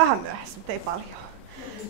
Vähän myöhässä, mutta ei paljon.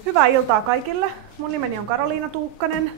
Hyvää iltaa kaikille. Mun nimeni on Karoliina Tuukkanen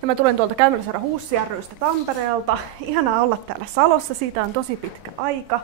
ja mä tulen tuolta käymäläsarja Huussi rystä Tampereelta. Ihanaa olla täällä Salossa, siitä on tosi pitkä aika.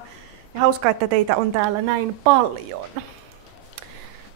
Ja hauskaa, että teitä on täällä näin paljon.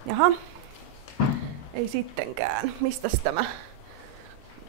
Jaha, ei sittenkään. Mistäs tämä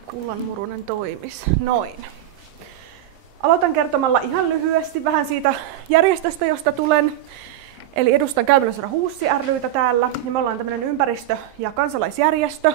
kullanmurunen toimis? Noin. Aloitan kertomalla ihan lyhyesti vähän siitä järjestöstä, josta tulen. Eli edustan Käymäläsarja Huussi rytä täällä, ja me ollaan tämmöinen ympäristö- ja kansalaisjärjestö.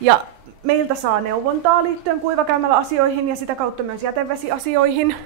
Ja meiltä saa neuvontaa liittyen kuivakäymäläasioihin ja sitä kautta myös jätevesiasioihin.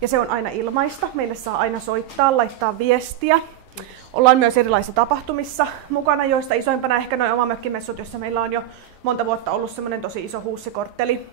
Ja se on aina ilmaista. Meille saa aina soittaa, laittaa viestiä. Ollaan myös erilaisissa tapahtumissa mukana, joista isoimpana ehkä noin oma mökkimessut, jossa meillä on jo monta vuotta ollut semmoinen tosi iso huussikortteli,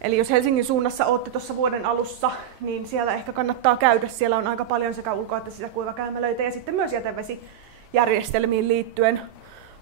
Eli jos Helsingin suunnassa olette tuossa vuoden alussa, niin siellä ehkä kannattaa käydä. Siellä on aika paljon sekä ulko- että sisäkuivakäymälöitä ja sitten myös jätevesijärjestelmiin liittyen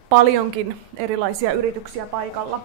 paljonkin erilaisia yrityksiä paikalla.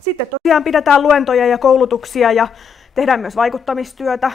Sitten tosiaan pidetään luentoja ja koulutuksia ja tehdään myös vaikuttamistyötä.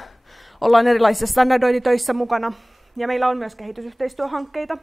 Ollaan erilaisissa standardointitöissä mukana ja meillä on myös kehitysyhteistyöhankkeita.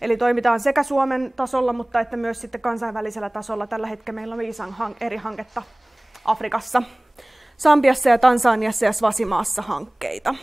Eli toimitaan sekä Suomen tasolla, mutta että myös sitten kansainvälisellä tasolla. Tällä hetkellä meillä on viisi eri hanketta Afrikassa, Sambiassa ja Tansaniassa ja Svasimaassa hankkeita.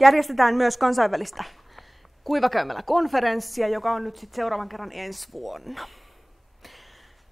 Järjestetään myös kansainvälistä kuivakäymällä-konferenssia, joka on nyt sitten seuraavan kerran ensi vuonna.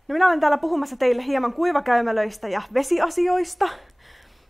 No minä olen täällä puhumassa teille hieman kuivakäymälöistä ja vesiasioista.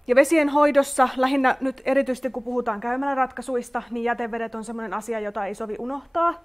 Ja vesien hoidossa, lähinnä nyt erityisesti kun puhutaan käymäläratkaisuista, niin jätevedet on sellainen asia, jota ei sovi unohtaa.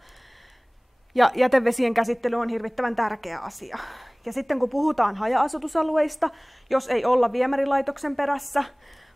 Ja jätevesien käsittely on hirvittävän tärkeä asia. Ja sitten kun puhutaan haja-asutusalueista, jos ei olla viemärilaitoksen perässä,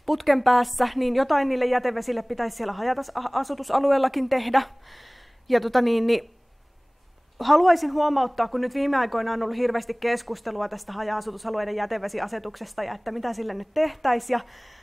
putken päässä, niin jotain niille jätevesille pitäisi siellä haja-asutusalueellakin tehdä. Ja tota niin, niin haluaisin huomauttaa, kun nyt viime aikoina on ollut hirveästi keskustelua tästä haja-asutusalueiden jätevesiasetuksesta ja että mitä sille nyt tehtäisiin ja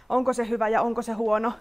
onko se hyvä ja onko se huono,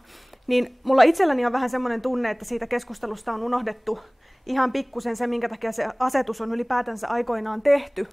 niin mulla itselläni on vähän semmoinen tunne, että siitä keskustelusta on unohdettu ihan pikkusen se, minkä takia se asetus on ylipäätänsä aikoinaan tehty.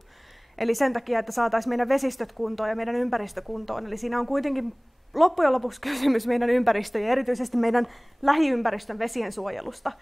Eli sen takia, että saataisiin meidän vesistöt kuntoon ja meidän ympäristö kuntoon. Eli siinä on kuitenkin loppujen lopuksi kysymys meidän ympäristö ja erityisesti meidän lähiympäristön vesien suojelusta.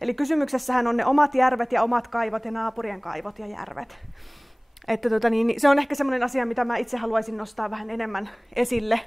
Eli kysymyksessähän on ne omat järvet ja omat kaivot ja naapurien kaivot ja järvet. Että tota niin, se on ehkä semmoinen asia, mitä mä itse haluaisin nostaa vähän enemmän esille,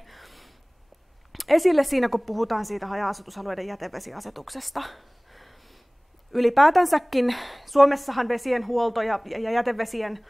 esille siinä, kun puhutaan siitä haja-asutusalueiden jätevesiasetuksesta. Ylipäätänsäkin Suomessahan vesien huolto ja, ja jätevesien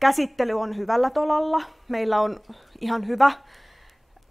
käsittely on hyvällä tolalla. Meillä on ihan hyvä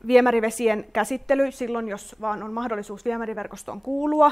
viemärivesien käsittely silloin, jos vaan on mahdollisuus viemäriverkostoon kuulua.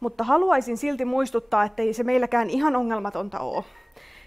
Mutta haluaisin silti muistuttaa, että ei se meilläkään ihan ongelmatonta ole.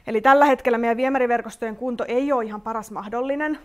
Eli tällä hetkellä meidän viemäriverkostojen kunto ei ole ihan paras mahdollinen.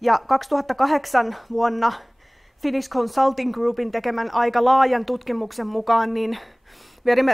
Ja 2008 vuonna Finnish Consulting Groupin tekemän aika laajan tutkimuksen mukaan, niin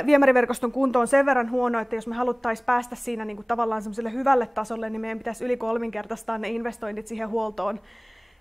viemäriverkoston kunto on sen verran huono, että jos me haluttaisiin päästä siinä niin kuin tavallaan semmoiselle hyvälle tasolle, niin meidän pitäisi yli kolminkertaistaa ne investoinnit siihen huoltoon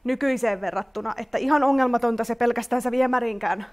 nykyiseen verrattuna. Että ihan ongelmatonta se pelkästään se viemärinkään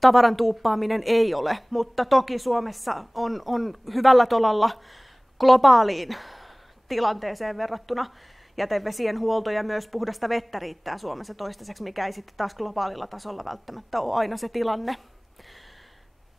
tavaran tuuppaaminen ei ole, mutta toki Suomessa on, on hyvällä tolalla globaaliin tilanteeseen verrattuna jätevesien huolto ja myös puhdasta vettä riittää Suomessa toistaiseksi, mikä ei sitten taas globaalilla tasolla välttämättä ole aina se tilanne.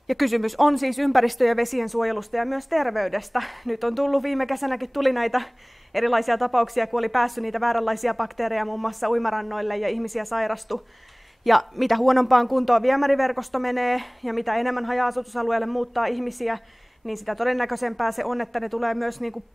Ja kysymys on siis ympäristö- ja vesien suojelusta ja myös terveydestä. Nyt on tullut viime kesänäkin tuli näitä erilaisia tapauksia, kun oli päässyt niitä vääränlaisia bakteereja muun muassa uimarannoille ja ihmisiä sairastu. Ja mitä huonompaan kuntoon viemäriverkosto menee ja mitä enemmän haja-asutusalueelle muuttaa ihmisiä, niin sitä todennäköisempää se on, että ne tulee myös niin kuin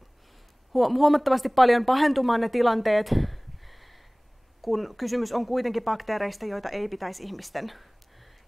huomattavasti paljon pahentumaan ne tilanteet, kun kysymys on kuitenkin bakteereista, joita ei pitäisi ihmisten,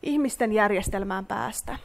ihmisten järjestelmään päästä.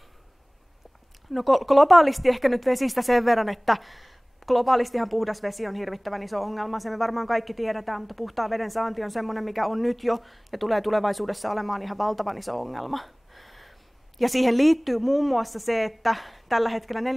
No globaalisti ehkä nyt vesistä sen verran, että globaalistihan puhdas vesi on hirvittävän iso ongelma, se me varmaan kaikki tiedetään, mutta puhtaan veden saanti on sellainen, mikä on nyt jo ja tulee tulevaisuudessa olemaan ihan valtavan iso ongelma. Ja siihen liittyy muun muassa se, että tällä hetkellä 4,1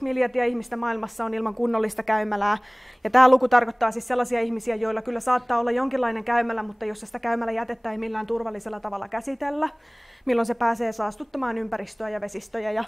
miljardia ihmistä maailmassa on ilman kunnollista käymälää. Ja tämä luku tarkoittaa siis sellaisia ihmisiä, joilla kyllä saattaa olla jonkinlainen käymälä, mutta jossa sitä käymällä jätettä ei millään turvallisella tavalla käsitellä, milloin se pääsee saastuttamaan ympäristöä ja vesistöjä ja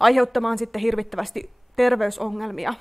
aiheuttamaan sitten hirvittävästi terveysongelmia.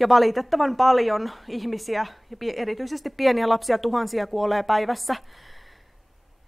Ja valitettavan paljon ihmisiä, ja erityisesti pieniä lapsia, tuhansia kuolee päivässä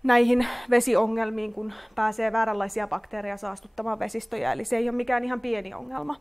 näihin vesiongelmiin, kun pääsee vääränlaisia bakteereja saastuttamaan vesistöjä, eli se ei ole mikään ihan pieni ongelma.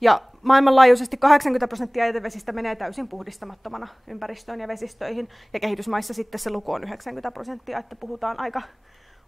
Ja maailmanlaajuisesti 80 prosenttia jätevesistä menee täysin puhdistamattomana ympäristöön ja vesistöihin, ja kehitysmaissa sitten se luku on 90 prosenttia, että puhutaan aika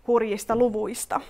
hurjista luvuista.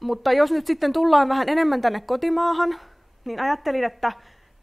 Mutta jos nyt sitten tullaan vähän enemmän tänne kotimaahan, niin ajattelin, että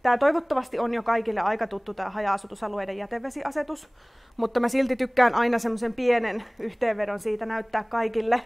tämä toivottavasti on jo kaikille aika tuttu tämä haja-asutusalueiden jätevesiasetus, mutta mä silti tykkään aina semmoisen pienen yhteenvedon siitä näyttää kaikille,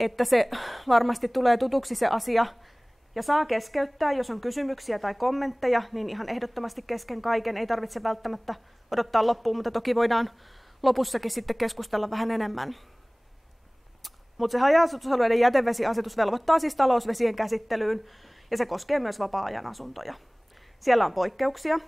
että se varmasti tulee tutuksi se asia, ja saa keskeyttää, jos on kysymyksiä tai kommentteja, niin ihan ehdottomasti kesken kaiken. Ei tarvitse välttämättä odottaa loppuun, mutta toki voidaan lopussakin sitten keskustella vähän enemmän. Mutta se haja-asutusalueiden jätevesiasetus velvoittaa siis talousvesien käsittelyyn, ja se koskee myös vapaa-ajan asuntoja. Siellä on poikkeuksia,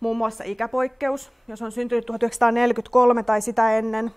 muun muassa ikäpoikkeus, jos on syntynyt 1943 tai sitä ennen,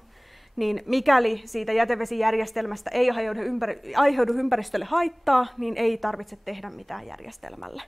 niin mikäli siitä jätevesijärjestelmästä ei aiheudu, ympäri, aiheudu ympäristölle haittaa, niin ei tarvitse tehdä mitään järjestelmälle.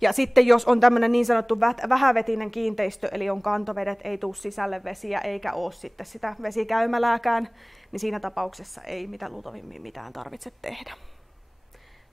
Ja sitten jos on tämmöinen niin sanottu vähävetinen kiinteistö, eli on kantovedet, ei tule sisälle vesiä eikä ole sitten sitä vesikäymälääkään, niin siinä tapauksessa ei mitä luultavimmin mitään tarvitse tehdä.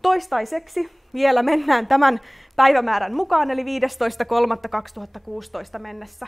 Toistaiseksi vielä mennään tämän päivämäärän mukaan, eli 15.3.2016 mennessä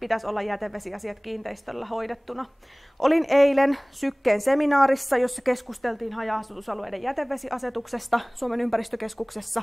pitäisi olla jätevesiasiat kiinteistöllä hoidettuna. Olin eilen Sykkeen seminaarissa, jossa keskusteltiin haja-asutusalueiden jätevesiasetuksesta Suomen ympäristökeskuksessa.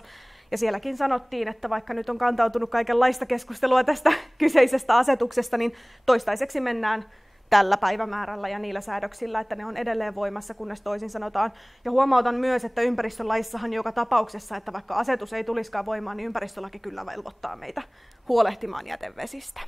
Ja sielläkin sanottiin, että vaikka nyt on kantautunut kaikenlaista keskustelua tästä kyseisestä asetuksesta, niin toistaiseksi mennään tällä päivämäärällä ja niillä säädöksillä, että ne on edelleen voimassa, kunnes toisin sanotaan. Ja huomautan myös, että ympäristölaissahan joka tapauksessa, että vaikka asetus ei tulisikaan voimaan, niin ympäristölaki kyllä velvoittaa meitä huolehtimaan jätevesistä.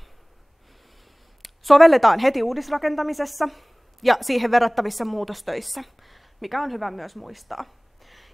Sovelletaan heti uudisrakentamisessa ja siihen verrattavissa muutostöissä, mikä on hyvä myös muistaa.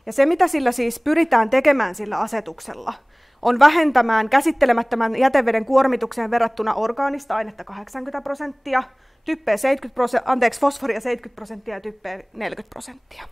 Ja se, mitä sillä siis pyritään tekemään sillä asetuksella, on vähentämään käsittelemättömän jäteveden kuormitukseen verrattuna orgaanista ainetta 80 prosenttia, typpeä 70 prosenttia, anteeksi, fosforia 70 prosenttia ja typpeä 40 prosenttia.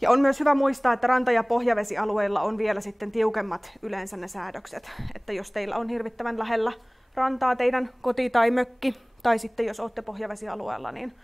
Ja on myös hyvä muistaa, että ranta- ja pohjavesialueilla on vielä sitten tiukemmat yleensä ne säädökset. Että jos teillä on hirvittävän lähellä rantaa teidän koti tai mökki, tai sitten jos olette pohjavesialueella, niin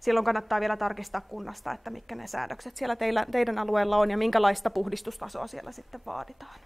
silloin kannattaa vielä tarkistaa kunnasta, että mitkä ne säädökset siellä teillä, teidän alueella on ja minkälaista puhdistustasoa siellä sitten vaaditaan.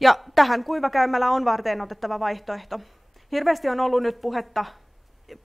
Ja tähän kuivakäymällä on varten otettava vaihtoehto. Hirveästi on ollut nyt puhetta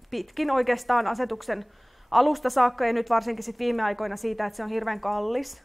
pitkin oikeastaan asetuksen alusta saakka ja nyt varsinkin sit viime aikoina siitä, että se on hirveän kallis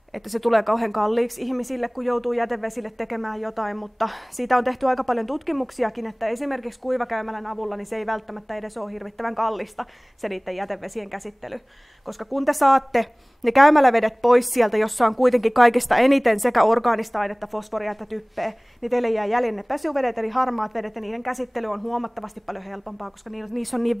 että se tulee kauhean kalliiksi ihmisille, kun joutuu jätevesille tekemään jotain, mutta siitä on tehty aika paljon tutkimuksiakin, että esimerkiksi kuivakäymälän avulla niin se ei välttämättä edes ole hirvittävän kallista se niiden jätevesien käsittely. Koska kun te saatte ne käymälävedet pois sieltä, jossa on kuitenkin kaikista eniten sekä orgaanista ainetta, fosforia että typpeä, niin teille jää jäljenne pesuvedet, eli harmaat vedet, ja niiden käsittely on huomattavasti paljon helpompaa, koska niissä on niin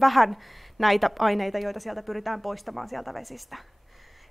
vähän näitä aineita, joita sieltä pyritään poistamaan sieltä vesistä.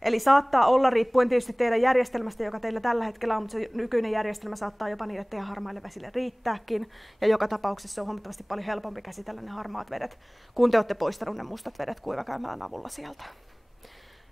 Eli saattaa olla, riippuen tietysti teidän järjestelmästä, joka teillä tällä hetkellä on, mutta se nykyinen järjestelmä saattaa jopa niille teidän harmaille vesille riittääkin. Ja joka tapauksessa se on huomattavasti paljon helpompi käsitellä ne harmaat vedet, kun te olette poistanut ne mustat vedet kuivakäymälän avulla sieltä.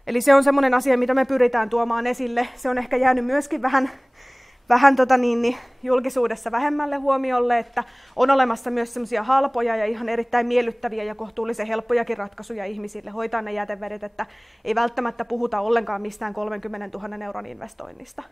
Eli se on semmoinen asia, mitä me pyritään tuomaan esille. Se on ehkä jäänyt myöskin vähän vähän tota niin, niin julkisuudessa vähemmälle huomiolle, että on olemassa myös semmoisia halpoja ja ihan erittäin miellyttäviä ja kohtuullisen helppojakin ratkaisuja ihmisille hoitaa ne jätevedet, että ei välttämättä puhuta ollenkaan mistään 30 000 euron investoinnista.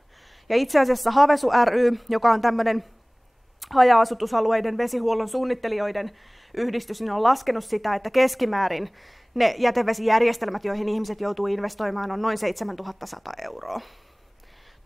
Ja itse asiassa Havesu ry, joka on tämmöinen haja-asutusalueiden vesihuollon suunnittelijoiden yhdistys, niin on laskenut sitä, että keskimäärin ne jätevesijärjestelmät, joihin ihmiset joutuu investoimaan, on noin 7100 euroa.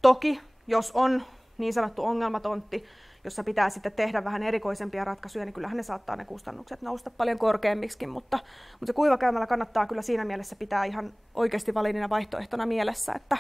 Toki, jos on niin sanottu ongelmatontti, jossa pitää sitten tehdä vähän erikoisempia ratkaisuja, niin kyllähän ne saattaa ne kustannukset nousta paljon korkeammiksi, mutta, mutta se kuivakäymällä kannattaa kyllä siinä mielessä pitää ihan oikeasti validina vaihtoehtona mielessä, että,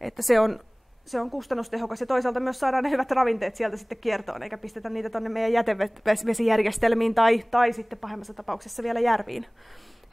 että se, on, se on kustannustehokas ja toisaalta myös saadaan ne hyvät ravinteet sieltä sitten kiertoon, eikä pistetä niitä tuonne meidän jätevesijärjestelmiin tai, tai sitten pahimmassa tapauksessa vielä järviin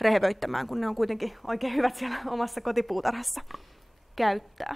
rehevöittämään, kun ne on kuitenkin oikein hyvät siellä omassa kotipuutarhassa käyttää.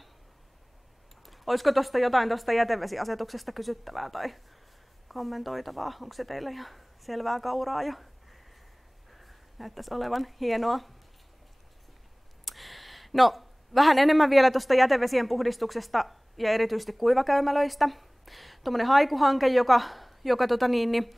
Olisiko tuosta jotain tuosta jätevesiasetuksesta kysyttävää tai kommentoitavaa? Onko se teille ihan selvää kauraa jo? Näyttäisi olevan hienoa. No, vähän enemmän vielä tuosta jätevesien puhdistuksesta ja erityisesti kuivakäymälöistä. Tuommoinen haikuhanke, joka, joka tota niin, niin,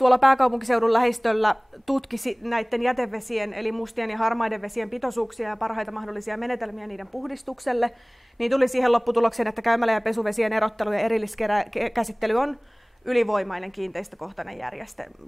tuolla pääkaupunkiseudun lähistöllä tutkisi näiden jätevesien, eli mustien ja harmaiden vesien pitoisuuksia ja parhaita mahdollisia menetelmiä niiden puhdistukselle, niin tuli siihen lopputulokseen, että käymälä- ja pesuvesien erottelu ja erilliskäsittely on ylivoimainen kiinteistökohtainen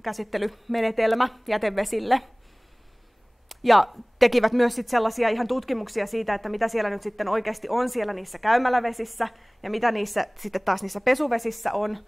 käsittelymenetelmä jätevesille. Ja tekivät myös sit sellaisia ihan tutkimuksia siitä, että mitä siellä nyt sitten oikeasti on siellä niissä käymälävesissä ja mitä niissä sitten taas niissä pesuvesissä on.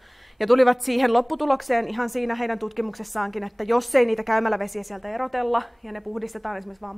Ja tulivat siihen lopputulokseen ihan siinä heidän tutkimuksessaankin, että jos ei niitä käymälävesiä sieltä erotella ja ne puhdistetaan esimerkiksi vain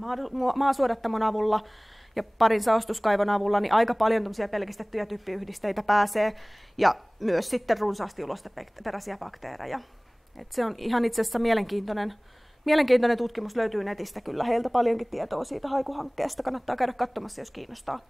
maasuodattamon avulla ja parin saostuskaivon avulla, niin aika paljon pelkistettyjä typpiyhdisteitä pääsee ja myös sitten runsaasti ulosteperäisiä bakteereja. Et se on ihan itse asiassa mielenkiintoinen, mielenkiintoinen tutkimus, löytyy netistä kyllä. Heiltä paljonkin tietoa siitä haikuhankkeesta, kannattaa käydä katsomassa, jos kiinnostaa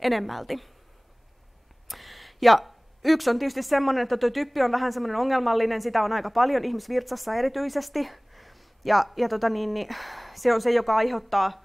enemmälti. Ja Yksi on tietysti semmoinen, että tuo typpi on vähän semmoinen ongelmallinen, sitä on aika paljon ihmisvirtsassa erityisesti. Ja, ja tota niin, niin, se on se, joka aiheuttaa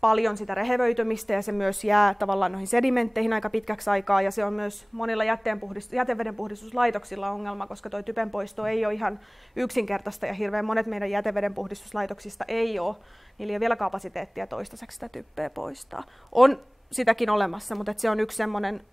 paljon sitä rehevöitymistä ja se myös jää tavallaan noihin sedimentteihin aika pitkäksi aikaa ja se on myös monilla jäteenpuhdistus, jätevedenpuhdistuslaitoksilla ongelma, koska tuo typen poisto ei ole ihan yksinkertaista ja hirveän monet meidän jätevedenpuhdistuslaitoksista ei ole, niillä ei ole vielä kapasiteettia toistaiseksi sitä typpeä poistaa. On sitäkin olemassa, mutta se on yksi semmoinen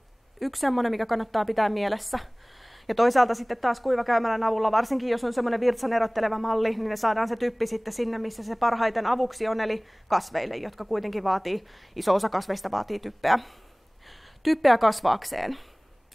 yksi mikä kannattaa pitää mielessä. Ja toisaalta sitten taas kuivakäymälän avulla, varsinkin jos on semmoinen virtsan erotteleva malli, niin ne saadaan se typpi sitten sinne, missä se parhaiten avuksi on, eli kasveille, jotka kuitenkin vaatii, iso osa kasveista vaatii typpeä, typpeä kasvaakseen.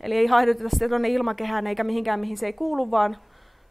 Eli ei haihduteta sitä tuonne ilmakehään eikä mihinkään, mihin se ei kuulu, vaan,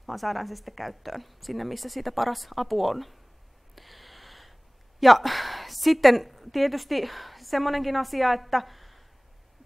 vaan saadaan se sitten käyttöön sinne, missä siitä paras apu on. Ja sitten tietysti semmoinenkin asia, että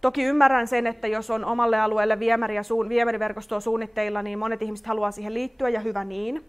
Toki ymmärrän sen, että jos on omalle alueelle viemäri ja suun, viemäriverkostoa suunnitteilla, niin monet ihmiset haluaa siihen liittyä ja hyvä niin.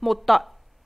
Mutta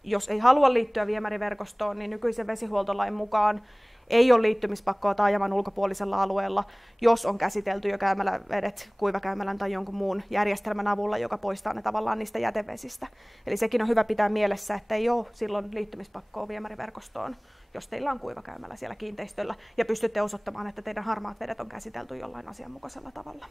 jos ei halua liittyä viemäriverkostoon, niin nykyisen vesihuoltolain mukaan ei ole liittymispakkoa taajaman ulkopuolisella alueella, jos on käsitelty jo käymälävedet kuivakäymälän tai jonkun muun järjestelmän avulla, joka poistaa ne tavallaan niistä jätevesistä. Eli sekin on hyvä pitää mielessä, että ei ole silloin liittymispakkoa viemäriverkostoon jos teillä on kuivakäymälä siellä kiinteistöllä ja pystytte osoittamaan, että teidän harmaat vedet on käsitelty jollain asianmukaisella tavalla.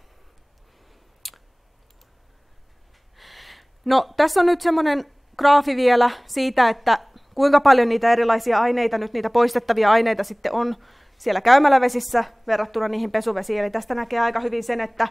No, tässä on nyt semmoinen graafi vielä siitä, että kuinka paljon niitä erilaisia aineita, nyt niitä poistettavia aineita sitten on siellä käymälävesissä verrattuna niihin pesuvesiin. Eli tästä näkee aika hyvin sen, että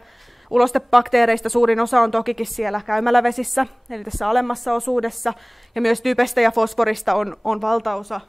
ulostebakteereista suurin osa on tokikin siellä käymälävesissä, eli tässä alemmassa osuudessa. Ja myös typestä ja fosforista on, on valtaosa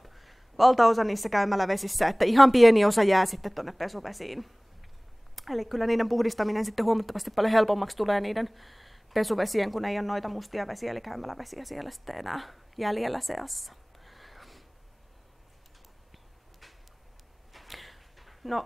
valtaosa niissä käymälävesissä, että ihan pieni osa jää sitten tuonne pesuvesiin. Eli kyllä niiden puhdistaminen sitten huomattavasti paljon helpommaksi tulee niiden pesuvesien, kun ei ole noita mustia vesiä, eli käymälävesiä siellä sitten enää jäljellä seassa. No,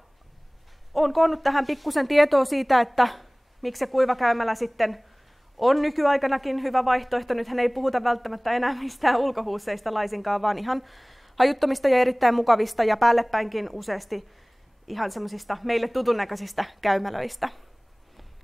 olen koonnut tähän pikkusen tietoa siitä, että miksi se kuivakäymälä sitten on nykyaikanakin hyvä vaihtoehto. Nythän ei puhuta välttämättä enää mistään ulkohuusseista laisinkaan, vaan ihan hajuttomista ja erittäin mukavista ja päällepäinkin useasti ihan semmoisista meille tutun näköisistä käymälöistä.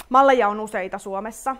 Malleja on useita Suomessa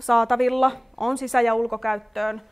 saatavilla, on sisä- ja ulkokäyttöön.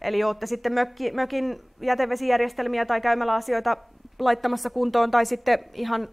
Eli olette sitten mökki, mökin jätevesijärjestelmiä tai käymäläasioita laittamassa kuntoon tai sitten ihan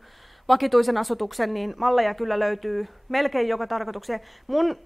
vakituisen asutuksen, niin malleja kyllä löytyy melkein joka tarkoitukseen. Mun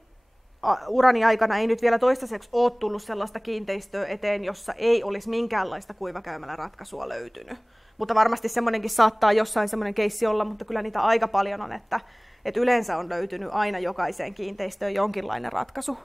urani aikana ei nyt vielä toistaiseksi ole tullut sellaista kiinteistöä eteen, jossa ei olisi minkäänlaista kuivakäymäläratkaisua löytynyt. Mutta varmasti semmoinenkin saattaa jossain semmoinen keissi olla, mutta kyllä niitä aika paljon on, että, että yleensä on löytynyt aina jokaiseen kiinteistöön jonkinlainen ratkaisu,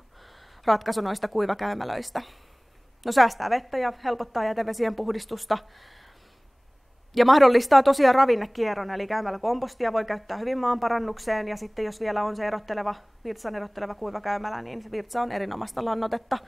ratkaisu noista kuivakäymälöistä. No säästää vettä ja helpottaa jätevesien puhdistusta, ja mahdollistaa tosiaan ravinnekierron, eli käymällä kompostia voi käyttää hyvin maanparannukseen, ja sitten jos vielä on se erotteleva, virtsan erotteleva kuivakäymälä, niin se virtsa on erinomaista lannotetta,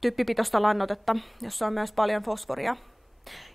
typpipitoista lannotetta, jossa on myös paljon fosforia.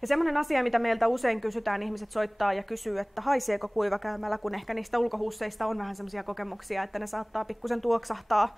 Ja semmoinen asia, mitä meiltä usein kysytään, ihmiset soittaa ja kysyy, että haiseeko kuivakäymällä, kun ehkä niistä ulkohuusseista on vähän semmoisia kokemuksia, että ne saattaa pikkusen tuoksahtaa,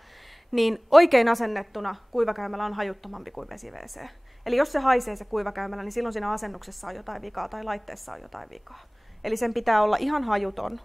niin oikein asennettuna kuivakäymälä on hajuttomampi kuin vesi Eli jos se haisee se kuivakäymälä, niin silloin siinä asennuksessa on jotain vikaa tai laitteessa on jotain vikaa. Eli sen pitää olla ihan hajuton.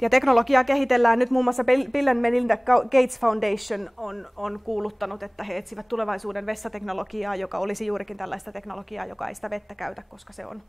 Ja teknologiaa kehitellään nyt muun muassa Bill and Melinda Gates Foundation on, on kuuluttanut, että he etsivät tulevaisuuden vessateknologiaa, joka olisi juurikin tällaista teknologiaa, joka ei sitä vettä käytä, koska se on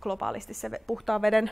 globaalisti se puhtaan veden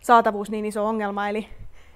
saatavuus niin iso ongelma. Eli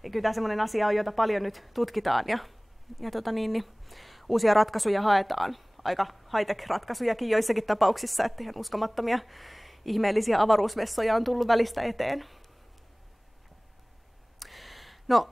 kyllä tämä sellainen asia on, jota paljon nyt tutkitaan ja, ja tota niin, niin uusia ratkaisuja haetaan. Aika high-tech-ratkaisujakin joissakin tapauksissa, että ihan uskomattomia ihmeellisiä avaruusvessoja on tullut välistä eteen. No,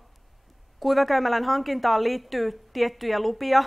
kuivakäymälän hankintaan liittyy tiettyjä lupia,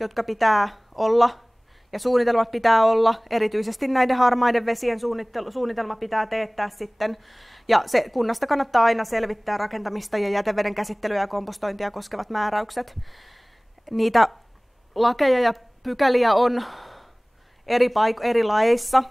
jotka pitää olla ja suunnitelmat pitää olla. Erityisesti näiden harmaiden vesien suunnitelma pitää teettää sitten. Ja se, kunnasta kannattaa aina selvittää rakentamista ja jäteveden käsittelyä ja kompostointia koskevat määräykset. Niitä lakeja ja pykäliä on eri, paik- eri laeissa.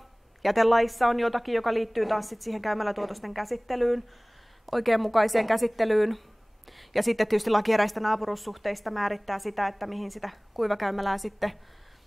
Jätelaissa on jotakin, joka liittyy taas sit siihen käymälätuotosten käsittelyyn, oikeanmukaiseen käsittelyyn. Ja sitten tietysti laki eräistä naapuruussuhteista määrittää sitä, että mihin sitä kuivakäymälää sitten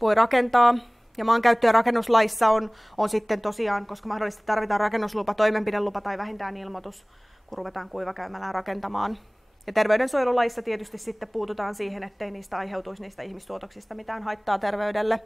voi rakentaa. Ja maankäyttö- ja rakennuslaissa on, on sitten tosiaan, koska mahdollisesti tarvitaan rakennuslupa, toimenpidelupa tai vähintään ilmoitus, kun ruvetaan kuivakäymälää rakentamaan. Ja terveydensuojelulaissa tietysti sitten puututaan siihen, ettei niistä aiheutuisi niistä ihmistuotoksista mitään haittaa terveydelle.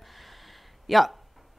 Ja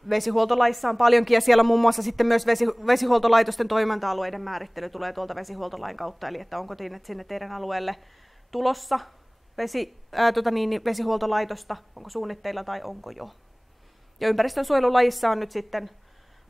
vesihuoltolaissa on paljonkin, ja siellä muun muassa sitten myös vesi, vesihuoltolaitosten toiminta-alueiden määrittely tulee tuolta vesihuoltolain kautta, eli että onko sinne teidän alueelle tulossa vesi, ää, tota niin, niin, vesihuoltolaitosta, onko suunnitteilla tai onko jo. Ja ympäristönsuojelulajissa on nyt sitten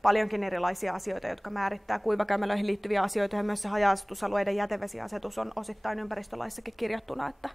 paljonkin erilaisia asioita, jotka määrittää kuivakäymälöihin liittyviä asioita, ja myös se haja-asutusalueiden jätevesiasetus on osittain ympäristölaissakin kirjattuna, että,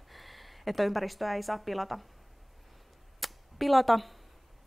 että ympäristöä ei saa pilata, pilata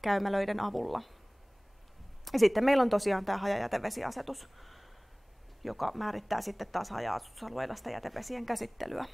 käymälöiden avulla. Ja sitten meillä on tosiaan tämä hajajätevesiasetus, joka määrittää sitten taas haja-asutusalueilla sitä jätevesien käsittelyä.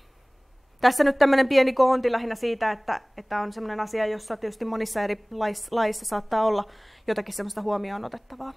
Tässä nyt tämmöinen pieni koonti lähinnä siitä, että, että on semmoinen asia, jossa tietysti monissa eri laissa saattaa olla jotakin semmoista huomioon otettavaa.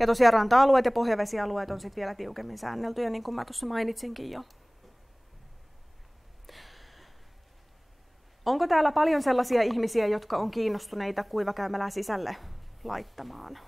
Ja tosiaan ranta-alueet ja pohjavesialueet on sitten vielä tiukemmin säänneltyjä, niin kuin mä tuossa mainitsinkin jo. Onko täällä paljon sellaisia ihmisiä, jotka on kiinnostuneita kuivakäymälää sisälle laittamaan?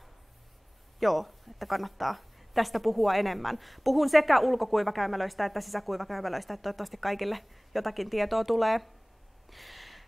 Joo, että kannattaa tästä puhua enemmän. Puhun sekä ulkokuivakäymälöistä että sisäkuivakäymälöistä, että toivottavasti kaikille jotakin tietoa tulee.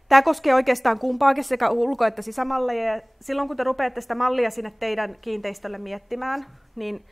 Tämä koskee oikeastaan kumpaakin sekä ulko- että sisämalleja. Silloin kun te rupeatte sitä mallia sinne teidän kiinteistölle miettimään, niin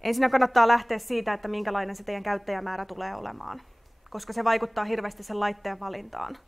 ensin kannattaa lähteä siitä, että minkälainen se teidän käyttäjämäärä tulee olemaan, koska se vaikuttaa hirveästi sen laitteen valintaan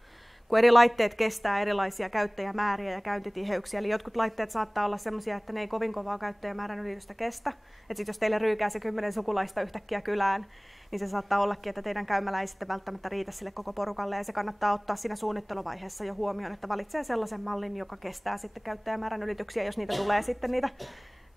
kun eri laitteet kestää erilaisia käyttäjämääriä ja käyntitiheyksiä. Eli jotkut laitteet saattaa olla sellaisia, että ne ei kovin kovaa käyttäjämäärän ylitystä kestä. Et sit jos teille ryykää se kymmenen sukulaista yhtäkkiä kylään, niin se saattaa ollakin, että teidän käymälä ei sitten välttämättä riitä sille koko porukalle. Ja se kannattaa ottaa siinä suunnitteluvaiheessa jo huomioon, että valitsee sellaisen mallin, joka kestää sitten käyttäjämäärän ylityksiä, jos niitä tulee sitten niitä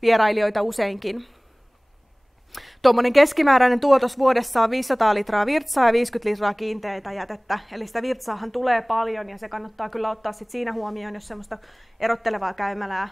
vierailijoita useinkin. Tuommoinen keskimääräinen tuotos vuodessa on 500 litraa virtsaa ja 50 litraa kiinteitä jätettä. Eli sitä virtsaahan tulee paljon ja se kannattaa kyllä ottaa sit siinä huomioon, jos semmoista erottelevaa käymälää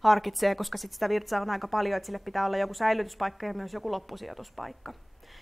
harkitsee, koska sit sitä virtsaa on aika paljon, että sille pitää olla joku säilytyspaikka ja myös joku loppusijoituspaikka.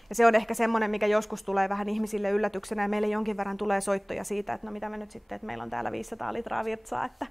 Ja se on ehkä semmoinen, mikä joskus tulee vähän ihmisille yllätyksenä ja meille jonkin verran tulee soittoja siitä, että no mitä me nyt sitten, että meillä on täällä 500 litraa virtsaa, että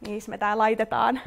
mihin me tää laitetaan.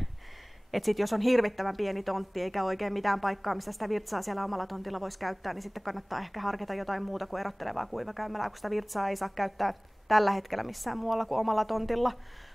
Et sit jos on hirvittävän pieni tontti eikä oikein mitään paikkaa, missä sitä virtsaa siellä omalla tontilla voisi käyttää, niin sitten kannattaa ehkä harkita jotain muuta kuin erottelevaa kuivakäymälää, kun sitä virtsaa ei saa käyttää tällä hetkellä missään muualla kuin omalla tontilla,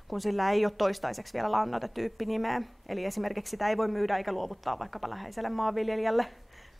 kun sillä ei ole toistaiseksi vielä lannoitetyyppinimeä. Eli esimerkiksi sitä ei voi myydä eikä luovuttaa vaikkapa läheiselle maanviljelijälle,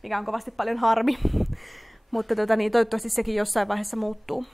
mikä on kovasti paljon harmi. Mutta tota, niin, toivottavasti sekin jossain vaiheessa muuttuu.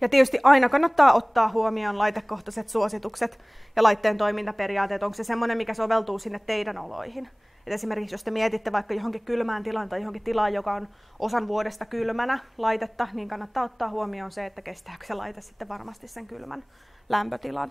Ja tietysti aina kannattaa ottaa huomioon laitekohtaiset suositukset ja laitteen toimintaperiaatteet. Onko se semmoinen, mikä soveltuu sinne teidän oloihin? Et esimerkiksi jos te mietitte vaikka johonkin kylmään tilaan tai johonkin tilaan, joka on osan vuodesta kylmänä laitetta, niin kannattaa ottaa huomioon se, että kestääkö se laite sitten varmasti sen kylmän lämpötilan.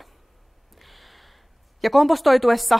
Ja kompostoituessa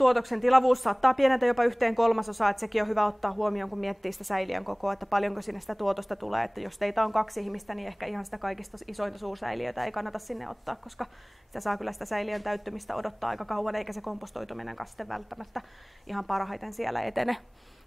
tuotoksen tilavuus saattaa pienentää jopa yhteen kolmasosaa, että sekin on hyvä ottaa huomioon, kun miettii sitä säiliön kokoa, että paljonko sinne sitä tuotosta tulee. Että jos teitä on kaksi ihmistä, niin ehkä ihan sitä kaikista isointa suursäiliötä ei kannata sinne ottaa, koska sitä saa kyllä sitä säiliön täyttymistä odottaa aika kauan, eikä se kompostoituminen sitten välttämättä ihan parhaiten siellä etene,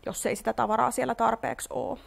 jos ei sitä tavaraa siellä tarpeeksi ole.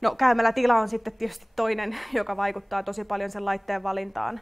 No käymälätila on sitten tietysti toinen, joka vaikuttaa tosi paljon sen laitteen valintaan.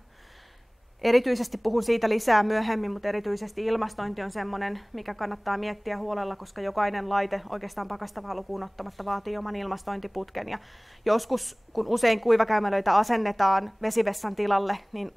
Erityisesti puhun siitä lisää myöhemmin, mutta erityisesti ilmastointi on sellainen, mikä kannattaa miettiä huolella, koska jokainen laite oikeastaan pakastavaa lukuun ottamatta vaatii oman ilmastointiputken. Ja joskus, kun usein kuivakäymälöitä asennetaan vesivessan tilalle, niin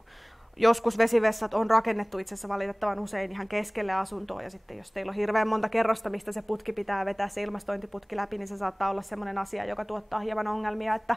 Joskus vesivessat on rakennettu itse asiassa valitettavan usein ihan keskelle asuntoa, ja sitten jos teillä on hirveän monta kerrosta, mistä se putki pitää vetää se ilmastointiputki läpi, niin se saattaa olla sellainen asia, joka tuottaa hieman ongelmia, että,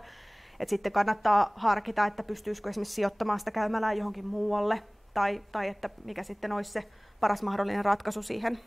että sitten kannattaa harkita, että pystyisikö esimerkiksi sijoittamaan sitä käymälää johonkin muualle, tai, tai että mikä sitten olisi se paras mahdollinen ratkaisu siihen,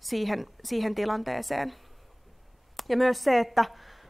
siihen, siihen tilanteeseen. Ja myös se, että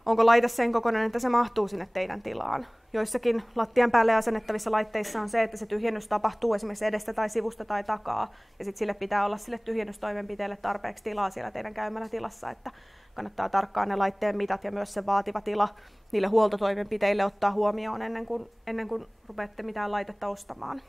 onko laite sen kokoinen, että se mahtuu sinne teidän tilaan. Joissakin lattian päälle asennettavissa laitteissa on se, että se tyhjennys tapahtuu esimerkiksi edestä tai sivusta tai takaa, ja sitten sille pitää olla sille tyhjennystoimenpiteelle tarpeeksi tilaa siellä teidän käymälätilassa, että kannattaa tarkkaan ne laitteen mitat ja myös se vaativa tila niille huoltotoimenpiteille ottaa huomioon ennen kuin, ennen kuin rupeatte mitään laitetta ostamaan.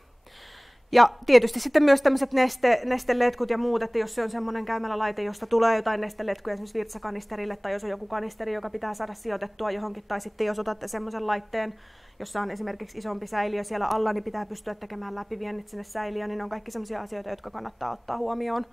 Ja tietysti sitten myös tämmöiset neste, nesteletkut ja muut, että jos se on semmoinen käymälälaite, josta tulee jotain nesteletkuja esimerkiksi virtsakanisterille, tai jos on joku kanisteri, joka pitää saada sijoitettua johonkin, tai sitten jos otatte semmoisen laitteen, jossa on esimerkiksi isompi säiliö siellä alla, niin pitää pystyä tekemään läpiviennit sinne säiliöön, niin ne on kaikki sellaisia asioita, jotka kannattaa ottaa huomioon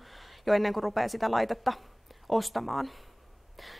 jo ennen kuin rupeaa sitä laitetta ostamaan.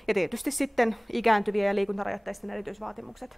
Ja tietysti sitten ikääntyviä ja liikuntarajoitteisten erityisvaatimukset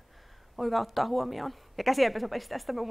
on hyvä ottaa huomioon. Ja käsienpesupisteestä me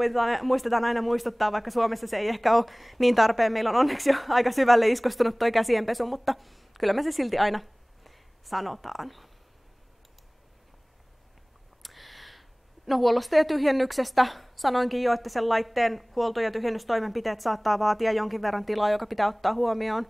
muistetaan aina muistuttaa, vaikka Suomessa se ei ehkä ole niin tarpeen. Meillä on onneksi jo aika syvälle iskostunut tuo käsienpesu, mutta kyllä me se silti aina sanotaan. No huollosta ja tyhjennyksestä sanoinkin jo, että sen laitteen huolto- ja tyhjennystoimenpiteet saattaa vaatia jonkin verran tilaa, joka pitää ottaa huomioon.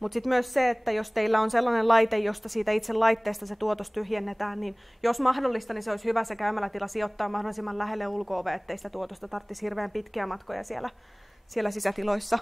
Mutta sitten myös se, että jos teillä on sellainen laite, josta siitä itse laitteesta se tuotos tyhjennetään, niin jos mahdollista, niin se olisi hyvä se käymälätila sijoittaa mahdollisimman lähelle ulko ettei sitä tuotosta tarvitsisi hirveän pitkiä matkoja siellä, siellä sisätiloissa,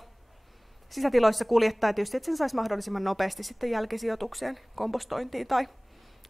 sisätiloissa kuljettaa. Ja tietysti, että sen saisi mahdollisimman nopeasti sitten jälkisijoitukseen, kompostointiin tai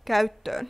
käyttöön.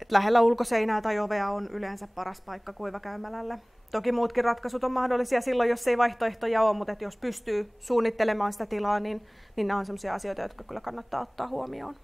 Et lähellä ulkoseinää tai ovea on yleensä paras paikka kuivakäymälälle. Toki muutkin ratkaisut on mahdollisia silloin, jos ei vaihtoehtoja ole, mutta jos pystyy suunnittelemaan sitä tilaa, niin, niin nämä on sellaisia asioita, jotka kyllä kannattaa ottaa huomioon.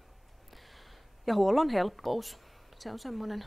Ja huollon helppous, se on semmoinen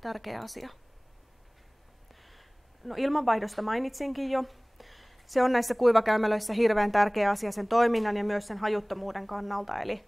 tärkeä asia. No ilmanvaihdosta mainitsinkin jo. Se on näissä kuivakäymälöissä hirveän tärkeä asia sen toiminnan ja myös sen hajuttomuuden kannalta. Eli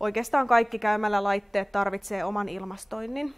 oikeastaan kaikki käymälälaitteet tarvitsee oman ilmastoinnin.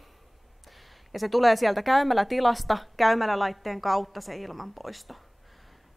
Ja se tulee sieltä käymälätilasta käymälälaitteen kautta se ilmanpoisto.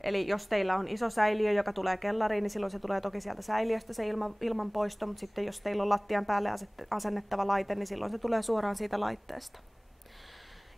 Eli jos teillä on iso säiliö, joka tulee kellariin, niin silloin se tulee toki sieltä säiliöstä se ilman, ilmanpoisto, mutta sitten jos teillä on lattian päälle asennettava laite, niin silloin se tulee suoraan siitä laitteesta.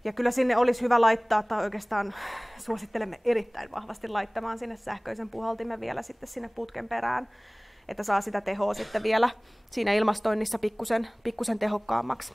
Ja kyllä sinne olisi hyvä laittaa, tai oikeastaan suosittelemme erittäin vahvasti laittamaan sinne sähköisen puhaltimen vielä sitten sinne putken perään, että saa sitä tehoa sitten vielä siinä ilmastoinnissa pikkusen, pikkusen tehokkaammaksi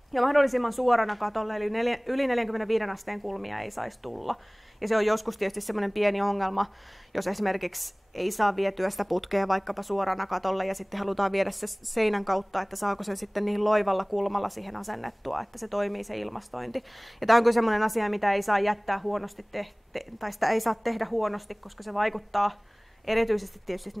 ja mahdollisimman suorana katolle, eli yli 45 asteen kulmia ei saisi tulla. Ja se on joskus tietysti semmoinen pieni ongelma, jos esimerkiksi ei saa vietyä sitä putkea vaikkapa suorana katolle ja sitten halutaan viedä se seinän kautta, että saako sen sitten niin loivalla kulmalla siihen asennettua, että se toimii se ilmastointi. Ja tämä on kyllä semmoinen asia, mitä ei saa jättää huonosti, te- tai sitä ei saa tehdä huonosti, koska se vaikuttaa erityisesti tietysti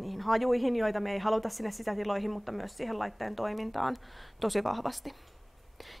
niihin hajuihin, joita me ei haluta sinne sisätiloihin, mutta myös siihen laitteen toimintaan tosi vahvasti.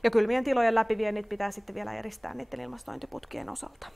Ja kylmien tilojen läpiviennit pitää sitten vielä eristää niiden ilmastointiputkien osalta.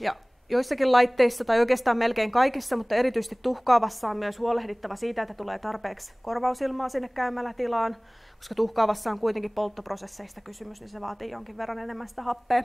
Ja joissakin laitteissa, tai oikeastaan melkein kaikissa, mutta erityisesti tuhkaavassa on myös huolehdittava siitä, että tulee tarpeeksi korvausilmaa sinne käymällä tilaan, koska tuhkaavassa on kuitenkin polttoprosesseista kysymys, niin se vaatii jonkin verran enemmän sitä happea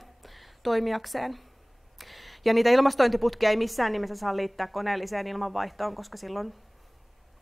toimijakseen. Ja niitä ilmastointiputkia ei missään nimessä saa liittää koneelliseen ilmanvaihtoon, koska silloin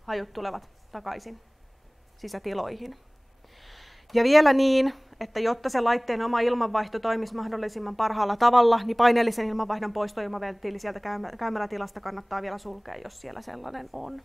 hajut tulevat takaisin sisätiloihin. Ja vielä niin, että jotta se laitteen oma ilmanvaihto toimisi mahdollisimman parhaalla tavalla, niin paineellisen ilmanvaihdon poistoilmaventtiili sieltä käymälätilasta kannattaa vielä sulkea, jos siellä sellainen on.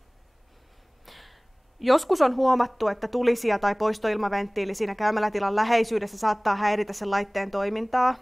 Joskus on huomattu, että tulisia tai poistoilmaventtiili siinä käymälätilan läheisyydessä saattaa häiritä sen laitteen toimintaa.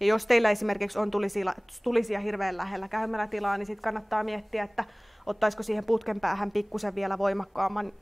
Ja jos teillä esimerkiksi on tulisia, tulisia hirveän lähellä käymälätilaa, niin sitten kannattaa miettiä, että ottaisiko siihen putken päähän pikkusen vielä voimakkaamman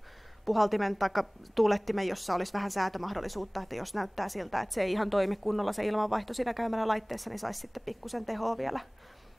puhaltimen tai tuulettimen, jossa olisi vähän säätömahdollisuutta, että jos näyttää siltä, että se ei ihan toimi kunnolla se ilmanvaihto siinä käymällä laitteessa, niin saisi sitten pikkusen tehoa vielä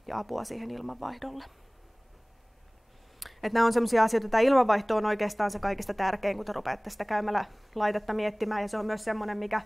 ja apua siihen ilmanvaihdolle. Et nämä on sellaisia asioita, että ilmanvaihto on oikeastaan se kaikista tärkein, kun te rupeatte sitä käymällä laitetta miettimään, ja se on myös sellainen, mikä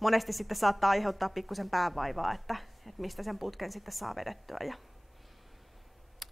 monesti sitten saattaa aiheuttaa pikkusen päävaivaa, että, että mistä sen putken sitten saa vedettyä ja,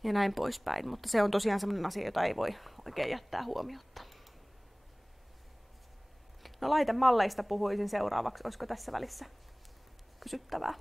ja näin poispäin. Mutta se on tosiaan sellainen asia, jota ei voi oikein jättää huomiota. No laitemalleista puhuisin seuraavaksi. Olisiko tässä välissä kysyttävää?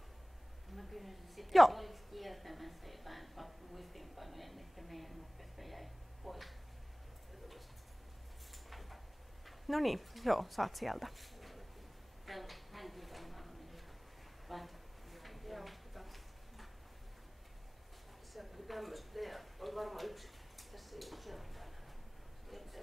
Mä kysyn sitten, Joo. että oliko kiertämässä jotain muistinpanoja, mitkä meidän matkasta jäi pois. No niin, joo, saat sieltä.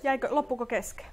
Jäikö, loppuko kesken?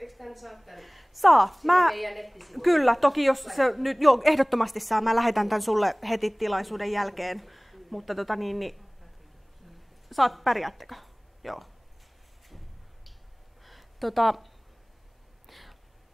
Eikö saa tän Saa. Mä, kyllä, toki jos se nyt, joo, ehdottomasti saa. Mä lähetän tän sulle heti tilaisuuden jälkeen. Mutta tota niin, niin saat, pärjäättekö? Joo. Tota,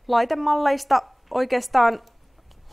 laitemalleista oikeastaan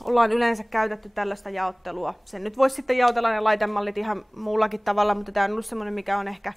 ollaan yleensä käytetty tällaista jaottelua. Sen nyt voisi sitten jaotella ne laitemallit ihan muullakin tavalla, mutta tämä on ollut semmoinen, mikä on ehkä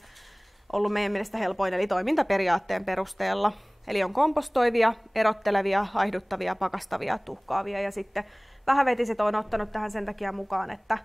ollut meidän mielestä helpoin, eli toimintaperiaatteen perusteella. Eli on kompostoivia, erottelevia, haihduttavia, pakastavia, tuhkaavia ja sitten vähävetiset on ottanut tähän sen takia mukaan, että,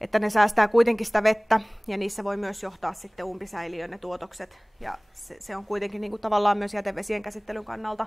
että ne säästää kuitenkin sitä vettä ja niissä voi myös johtaa sitten umpisäiliöön ne tuotokset. Ja se, se on kuitenkin niin kuin tavallaan myös jätevesien käsittelyn kannalta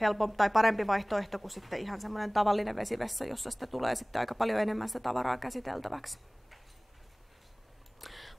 helpompi tai parempi vaihtoehto kuin sitten ihan semmoinen tavallinen vesivessa, jossa sitä tulee sitten aika paljon enemmän sitä tavaraa käsiteltäväksi.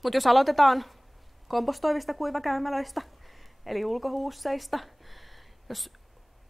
Mutta jos aloitetaan kompostoivista kuivakäymälöistä, eli ulkohuusseista, jos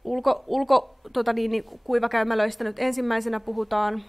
ulko, ulko tota niin, niin kuivakäymälöistä nyt ensimmäisenä puhutaan,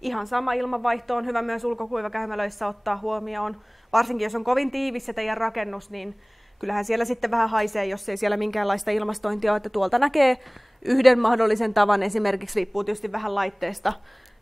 ihan sama ilmanvaihto on hyvä myös ulkokuivakäymälöissä ottaa huomioon, varsinkin jos on kovin tiivis se teidän rakennus, niin kyllähän siellä sitten vähän haisee, jos ei siellä minkäänlaista ilmastointia ole, että tuolta näkee yhden mahdollisen tavan, esimerkiksi riippuu tietysti vähän laitteesta,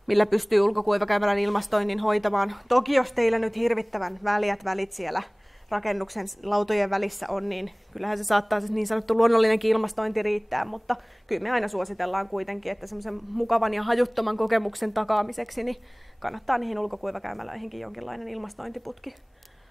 millä pystyy ulkokuivakäymälän ilmastoinnin hoitamaan. Toki jos teillä nyt hirvittävän väliät välit siellä rakennuksen lautojen välissä on, niin kyllähän se saattaa se niin sanottu luonnollinenkin ilmastointi riittää, mutta kyllä me aina suositellaan kuitenkin, että semmoisen mukavan ja hajuttoman kokemuksen takaamiseksi, niin kannattaa niihin ulkokuivakäymälöihinkin jonkinlainen ilmastointiputki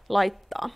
laittaa.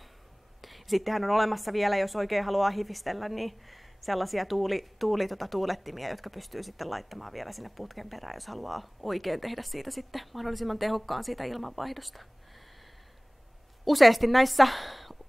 Sittenhän on olemassa vielä, jos oikein haluaa hifistellä, niin sellaisia tuuli, tuuli, tota, tuulettimia, jotka pystyy sitten laittamaan vielä sinne putken perään, jos haluaa oikein tehdä siitä sitten mahdollisimman tehokkaan siitä ilmanvaihdosta. Useasti näissä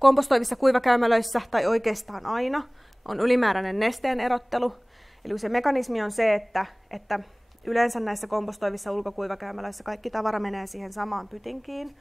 kompostoivissa kuivakäymälöissä, tai oikeastaan aina, on ylimääräinen nesteen erottelu. Eli se mekanismi on se, että, että yleensä näissä kompostoivissa ulkokuivakäymälöissä kaikki tavara menee siihen samaan pytinkiin.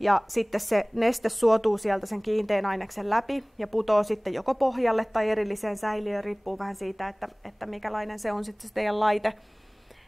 Ja sitten se neste suotuu sieltä sen kiinteän aineksen läpi ja putoo sitten joko pohjalle tai erilliseen säiliöön, riippuu vähän siitä, että, että mikälainen se on sitten se teidän laite.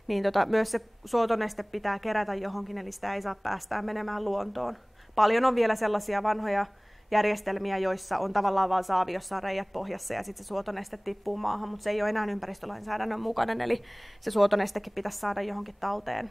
Niin tota, myös se suotoneste pitää kerätä johonkin, eli sitä ei saa päästää menemään luontoon. Paljon on vielä sellaisia vanhoja järjestelmiä, joissa on tavallaan vain saavi, jossa on reijät pohjassa ja sitten se suotoneste tippuu maahan, mutta se ei ole enää ympäristölainsäädännön mukainen, eli se suotonestekin pitäisi saada johonkin talteen.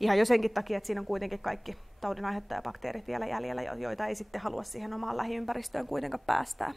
Ihan jo senkin takia, että siinä on kuitenkin kaikki taudin aiheuttajabakteerit vielä jäljellä, joita ei sitten halua siihen omaan lähiympäristöön kuitenkaan päästää.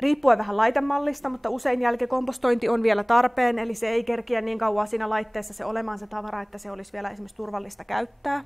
Riippuen vähän laitemallista, mutta usein jälkikompostointi on vielä tarpeen, eli se ei kerkiä niin kauan siinä laitteessa se olemaan se tavara, että se olisi vielä esimerkiksi turvallista käyttää.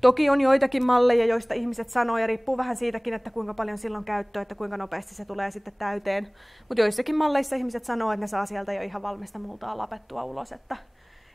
Toki on joitakin malleja, joista ihmiset sanoo, ja riippuu vähän siitäkin, että kuinka paljon silloin käyttöä, että kuinka nopeasti se tulee sitten täyteen. Mutta joissakin malleissa ihmiset sanoo, että ne saa sieltä jo ihan valmista multaa lapettua ulos, että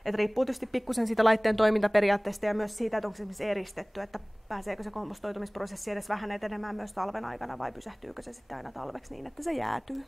et riippuu tietysti pikkusen siitä laitteen toimintaperiaatteesta ja myös siitä, että onko se esimerkiksi eristetty, että pääseekö se kompostoitumisprosessi edes vähän etenemään myös talven aikana vai pysähtyykö se sitten aina talveksi niin, että se jäätyy.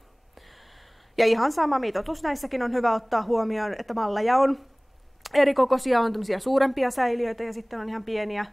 Ja ihan sama mitoitus näissäkin on hyvä ottaa huomioon, että malleja on eri kokoisia, on suurempia säiliöitä ja sitten on ihan pieniä,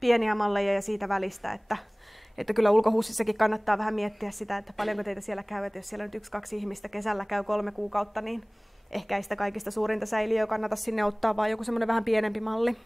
pieniä malleja ja siitä välistä, että, että kyllä ulkohuussissakin kannattaa vähän miettiä sitä, että paljonko teitä siellä käy, että jos siellä nyt yksi, kaksi ihmistä kesällä käy kolme kuukautta, niin ehkä ei sitä kaikista suurinta säiliöä kannata sinne ottaa, vaan joku semmoinen vähän pienempi malli.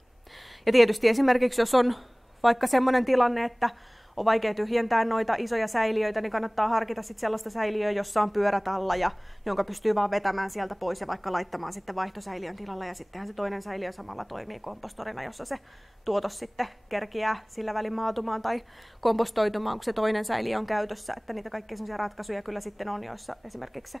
Ja tietysti esimerkiksi, jos on vaikka semmoinen tilanne, että on vaikea tyhjentää noita isoja säiliöitä, niin kannattaa harkita sit sellaista säiliöä, jossa on pyörät alla ja jonka pystyy vaan vetämään sieltä pois ja vaikka laittamaan sitten vaihtosäiliön tilalla ja sittenhän se toinen säiliö samalla toimii kompostorina, jossa se tuotos sitten kerkiää sillä välin maatumaan tai kompostoitumaan, kun se toinen säiliö on käytössä, että niitä kaikkia sellaisia ratkaisuja kyllä sitten on, joissa esimerkiksi se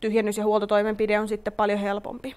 tyhjennys- ja huoltotoimenpide on sitten paljon helpompi.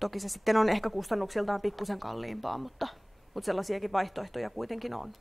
Toki se sitten on ehkä kustannuksiltaan pikkusen kalliimpaa, mutta, mutta sellaisiakin vaihtoehtoja kuitenkin on.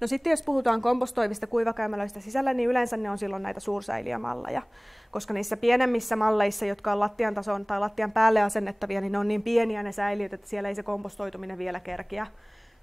No sitten jos puhutaan kompostoivista kuivakäymälöistä sisällä, niin yleensä ne on silloin näitä suursäiliömalleja, koska niissä pienemmissä malleissa, jotka on lattian tason tai lattian päälle asennettavia, niin ne on niin pieniä ne säiliöt, että siellä ei se kompostoituminen vielä kerkiä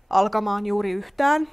alkamaan juuri yhtään.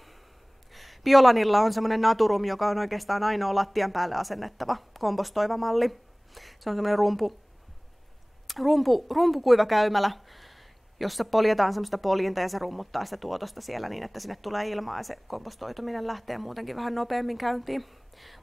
Biolanilla on semmoinen Naturum, joka on oikeastaan ainoa lattian päälle asennettava kompostoiva malli. Se on semmoinen rumpu, rumpu, rumpukuiva käymälä, jossa poljetaan semmoista poljinta ja se rummuttaa sitä tuotosta siellä niin, että sinne tulee ilmaa ja se kompostoituminen lähtee muutenkin vähän nopeammin käyntiin.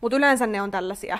Mutta yleensä ne on tällaisia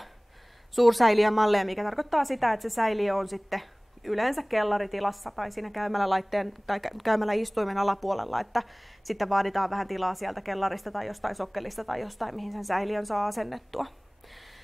suursäiliömalleja, mikä tarkoittaa sitä, että se säiliö on sitten yleensä kellaritilassa tai siinä käymällä laitteen tai käymällä istuimen alapuolella, että sitten vaaditaan vähän tilaa sieltä kellarista tai jostain sokkelista tai jostain, mihin sen säiliön saa asennettua.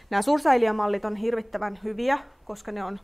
Nämä suursäiliömallit on hirvittävän hyviä, koska ne on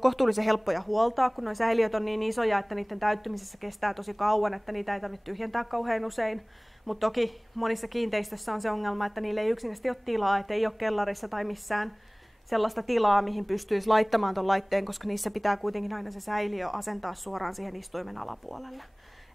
kohtuullisen helppoja huoltaa, kun nuo säiliöt on niin isoja, että niiden täyttymisessä kestää tosi kauan, että niitä ei tarvitse tyhjentää kauhean usein. Mutta toki monissa kiinteistöissä on se ongelma, että niille ei yksinkertaisesti ole tilaa, että ei ole kellarissa tai missään sellaista tilaa, mihin pystyisi laittamaan tuon laitteen, koska niissä pitää kuitenkin aina se säiliö asentaa suoraan siihen istuimen alapuolelle.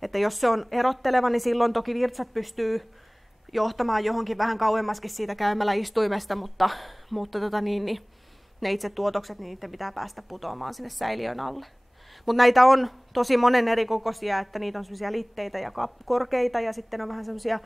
Että jos se on erotteleva, niin silloin toki virtsat pystyy johtamaan johonkin vähän kauemmaskin siitä käymällä istuimesta, mutta, mutta tota niin, niin ne itse tuotokset, niin niiden pitää päästä putoamaan sinne säiliön alle. Mutta näitä on tosi monen eri kokoisia, että niitä on semmoisia litteitä ja korkeita ja sitten on vähän semmoisia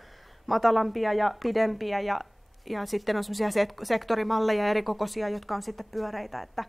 matalampia ja pidempiä ja, ja sitten on semmoisia sektorimalleja eri kokoisia, jotka on sitten pyöreitä, että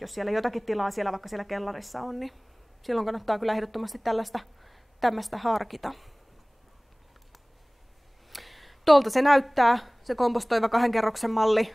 jos siellä jotakin tilaa siellä vaikka siellä kellarissa on, niin silloin kannattaa kyllä ehdottomasti tällaista tämmöistä harkita. Tuolta se näyttää, se kompostoiva kahden kerroksen malli.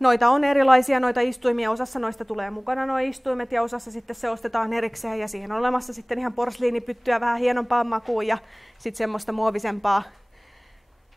Noita on erilaisia, noita istuimia. Osassa noista tulee mukana nuo istuimet ja osassa sitten se ostetaan erikseen ja siihen on olemassa sitten ihan porsliinipyttyä vähän hienompaa makuun ja sitten semmoista muovisempaa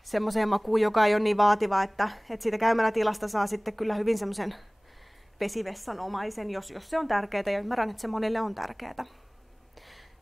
semmoiseen makuun, joka ei ole niin vaativa, että, että siitä käymälätilasta saa sitten kyllä hyvin semmoisen vesivessan omaisen, jos, jos se on tärkeää ja ymmärrän, että se monille on tärkeää.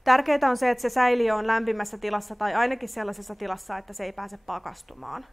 Tärkeää on se, että se säiliö on lämpimässä tilassa tai ainakin sellaisessa tilassa, että se ei pääse pakastumaan.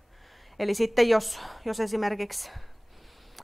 Eli sitten jos, jos esimerkiksi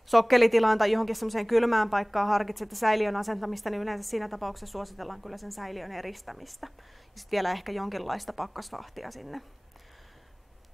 sokkelitilaan tai johonkin semmoiseen kylmään paikkaan harkitsette säiliön asentamista, niin yleensä siinä tapauksessa suositellaan kyllä sen säiliön eristämistä. Ja sitten vielä ehkä jonkinlaista pakkasvahtia sinne,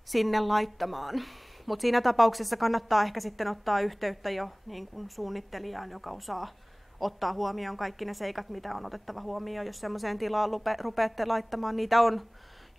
sinne laittamaan. Mutta siinä tapauksessa kannattaa ehkä sitten ottaa yhteyttä jo niin kuin suunnittelijaan, joka osaa ottaa huomioon kaikki ne seikat, mitä on otettava huomioon, jos semmoiseen tilaan lupe, rupeatte laittamaan. Niitä on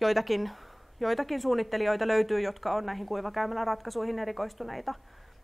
joitakin, joitakin suunnittelijoita löytyy, jotka on näihin kuivakäymällä ratkaisuihin erikoistuneita,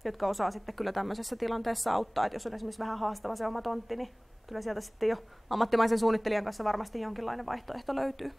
jotka osaa sitten kyllä tämmöisessä tilanteessa auttaa. että jos on esimerkiksi vähän haastava se oma tontti, niin kyllä sieltä sitten jo ammattimaisen suunnittelijan kanssa varmasti jonkinlainen vaihtoehto löytyy.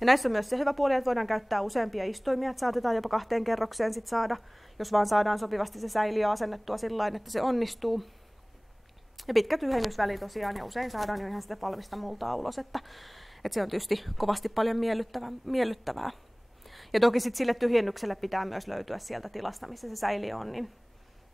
Ja näissä on myös se hyvä puoli, että voidaan käyttää useampia istuimia, että saatetaan jopa kahteen kerrokseen sit saada, jos vaan saadaan sopivasti se säiliö asennettua sillä että se onnistuu. Ja pitkä tyhjennysväli tosiaan, ja usein saadaan jo ihan sitä valmista multaa ulos, että, että se on tietysti kovasti paljon miellyttävää. miellyttävää. Ja toki sit sille tyhjennykselle pitää myös löytyä sieltä tilasta, missä se säiliö on, niin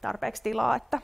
tarpeeksi tilaa, että,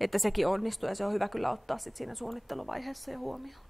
että sekin onnistuu, ja se on hyvä kyllä ottaa sit siinä suunnitteluvaiheessa jo huomioon.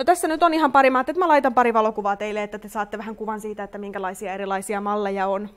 No tässä nyt on ihan pari, mä että mä laitan pari valokuvaa teille, että te saatte vähän kuvan siitä, että minkälaisia erilaisia malleja on.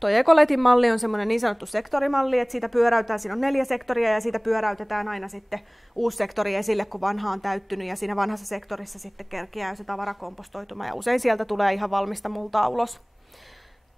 Toi Ekoletin malli on semmoinen niin sanottu sektorimalli, että siitä pyöräytetään, siinä on neljä sektoria ja siitä pyöräytetään aina sitten uusi sektori esille, kun vanha on täyttynyt ja siinä vanhassa sektorissa sitten kerkiää se tavara kompostoitumaan ja usein sieltä tulee ihan valmista multaa ulos.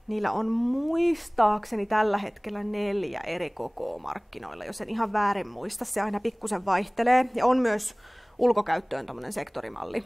Niillä on muistaakseni tällä hetkellä neljä eri kokoa markkinoilla, jos en ihan väärin muista, se aina pikkusen vaihtelee. Ja on myös ulkokäyttöön tämmöinen sektorimalli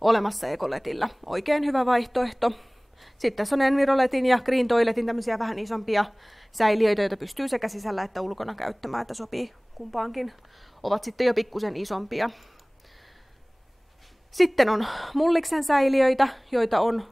olemassa Ekoletillä. Oikein hyvä vaihtoehto. Sitten tässä on Enviroletin ja Green Toiletin tämmöisiä vähän isompia säiliöitä, joita pystyy sekä sisällä että ulkona käyttämään, että sopii kumpaankin. Ovat sitten jo pikkusen isompia. Sitten on mulliksen säiliöitä, joita on,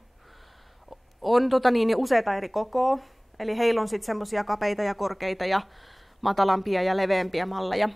on tota niin, useita eri kokoa. Eli heillä on sitten semmoisia kapeita ja korkeita ja matalampia ja leveämpiä malleja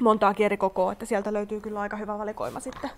montaa eri kokoa, että sieltä löytyy kyllä aika hyvä valikoima sitten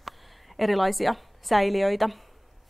erilaisia säiliöitä.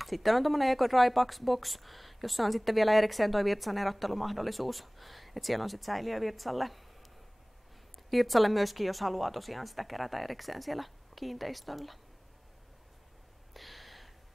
Sitten on tuommoinen Eco Dry Box, jossa on sitten vielä erikseen tuo virtsan erottelumahdollisuus. Että siellä on sitten säiliö virtsalle. Virtsalle myöskin, jos haluaa tosiaan sitä kerätä erikseen siellä kiinteistöllä.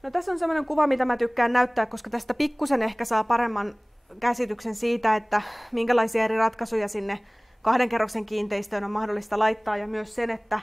No tässä on sellainen kuva, mitä mä tykkään näyttää, koska tästä pikkusen ehkä saa paremman käsityksen siitä, että minkälaisia eri ratkaisuja sinne kahden kerroksen kiinteistöön on mahdollista laittaa ja myös sen, että,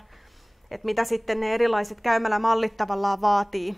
että mitä sitten ne erilaiset käymälämallit tavallaan vaatii.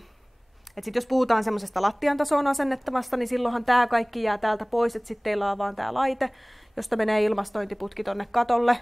Et sit jos puhutaan semmoisesta lattian tasoon asennettavasta, niin silloinhan tämä kaikki jää täältä pois, että sitten teillä on vaan tämä laite, josta menee ilmastointiputki tonne katolle.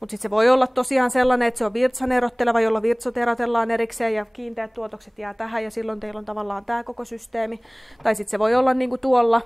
Mutta sitten se voi olla tosiaan sellainen, että se on virtsan erotteleva, jolla virtsot erotellaan erikseen ja kiinteät tuotokset jää tähän ja silloin teillä on tavallaan tämä koko systeemi. Tai sitten se voi olla niin kuin tuolla,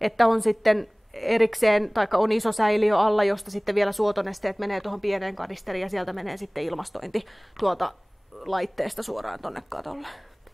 että on sitten erikseen, tai on iso säiliö alla, josta sitten vielä suotonesteet menee tuohon pieneen kanisteriin ja sieltä menee sitten ilmastointi tuolta laitteesta suoraan tonne katolle.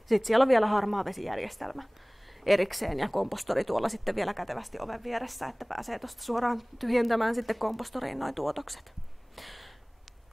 Sitten siellä on vielä harmaa vesijärjestelmä erikseen ja kompostori tuolla sitten vielä kätevästi oven vieressä, että pääsee tuosta suoraan tyhjentämään sitten kompostoriin noin tuotokset.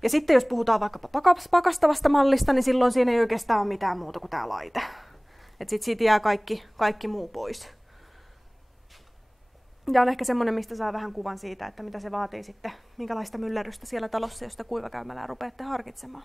Ja sitten jos puhutaan vaikkapa pakastavasta mallista, niin silloin siinä ei oikeastaan ole mitään muuta kuin tämä laite. Että sitten siitä jää kaikki, kaikki muu pois. Ja on ehkä semmoinen, mistä saa vähän kuvan siitä, että mitä se vaatii sitten, minkälaista myllerrystä siellä talossa, josta kuivakäymälää rupeatte harkitsemaan.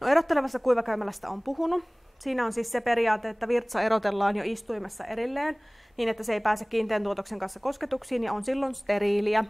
No erottelevassa kuivakäymälästä on puhunut. Siinä on siis se periaate, että virtsa erotellaan jo istuimessa erilleen, niin että se ei pääse kiinteän tuotoksen kanssa kosketuksiin ja on silloin steriiliä.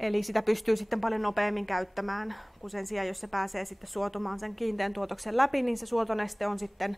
Eli sitä pystyy sitten paljon nopeammin käyttämään, kun sen sijaan, jos se pääsee sitten suotumaan sen kiinteän tuotoksen läpi, niin se suotoneste on sitten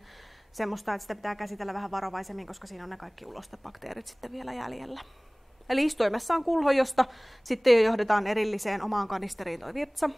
semmoista, että sitä pitää käsitellä vähän varovaisemmin, koska siinä on ne kaikki ulostebakteerit sitten vielä jäljellä. Eli istuimessa on kulho, josta sitten jo johdetaan erilliseen omaan kanisteriin toi virtsa.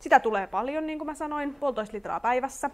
Sitä tulee paljon, niin kuin mä sanoin, puolitoista litraa päivässä.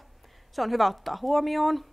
Se on hyvä ottaa huomioon.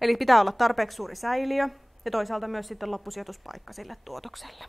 Eli pitää olla tarpeeksi suuri säiliö ja toisaalta myös sitten loppusijoituspaikka sille tuotokselle.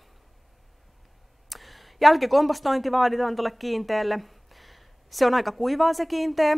Jälkikompostointi vaaditaan tuolle kiinteelle. Se on aika kuivaa se kiinteä,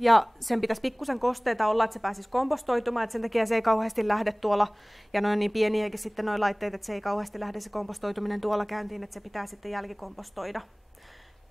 ja sen pitäisi pikkusen kosteita olla, että se pääsisi kompostoitumaan, että sen takia se ei kauheasti lähde tuolla, ja noin niin pieniäkin sitten noin laitteet, että se ei kauheasti lähde se kompostoituminen tuolla käyntiin, että se pitää sitten jälkikompostoida.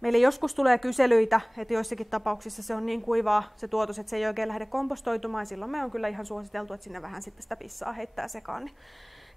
Meille joskus tulee kyselyitä, että joissakin tapauksissa se on niin kuivaa se tuotos, että se ei oikein lähde kompostoitumaan, silloin me on kyllä ihan suositeltu, että sinne vähän sitten sitä pissaa heittää sekaan, niin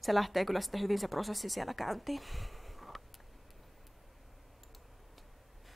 se lähtee kyllä sitten hyvin se prosessi siellä käyntiin.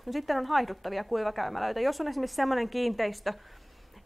No sitten on haihduttavia kuivakäymälöitä. Jos on esimerkiksi sellainen kiinteistö,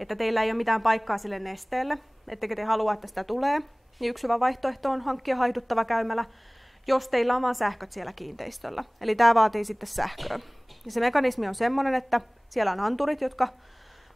että teillä ei ole mitään paikkaa sille nesteelle, ettekä te halua, että sitä tulee, niin yksi hyvä vaihtoehto on hankkia haihduttava käymälä, jos teillä on vain sähköt siellä kiinteistöllä. Eli tämä vaatii sitten sähköä. Ja se mekanismi on sellainen, että siellä on anturit, jotka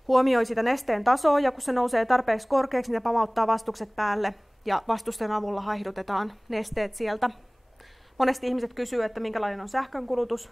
huomioi sitä nesteen tasoa, ja kun se nousee tarpeeksi korkeaksi, niin ne pamauttaa vastukset päälle, ja vastusten avulla haihdutetaan nesteet sieltä. Monesti ihmiset kysyvät, että minkälainen on sähkön kulutus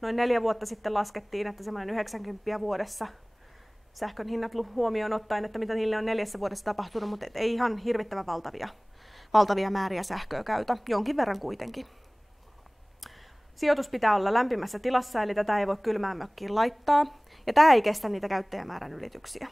noin neljä vuotta sitten laskettiin, että semmoinen 90 vuodessa sähkön hinnat huomioon ottaen, että mitä niille on neljässä vuodessa tapahtunut, mutta ei ihan hirvittävän valtavia, valtavia määriä sähköä käytä, jonkin verran kuitenkin. Sijoitus pitää olla lämpimässä tilassa, eli tätä ei voi kylmään mökkiin laittaa. Ja tämä ei kestä niitä käyttäjämäärän ylityksiä.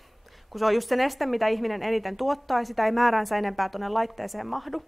Kun se on just se neste, mitä ihminen eniten tuottaa, ja sitä ei määränsä enempää tuonne laitteeseen mahdu,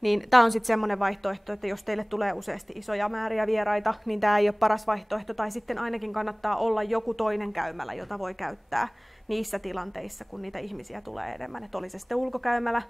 niin tämä on sitten semmoinen vaihtoehto, että jos teille tulee useasti isoja määriä vieraita, niin tämä ei ole paras vaihtoehto, tai sitten ainakin kannattaa olla joku toinen käymälä, jota voi käyttää niissä tilanteissa, kun niitä ihmisiä tulee enemmän. Että oli se sitten ulkokäymälä,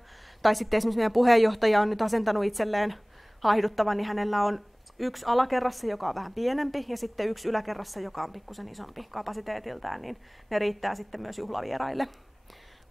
tai sitten esimerkiksi meidän puheenjohtaja on nyt asentanut itselleen haihduttavan, niin hänellä on yksi alakerrassa, joka on vähän pienempi, ja sitten yksi yläkerrassa, joka on pikkusen isompi kapasiteetiltään, niin ne riittää sitten myös juhlavieraille,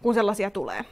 kun sellaisia tulee.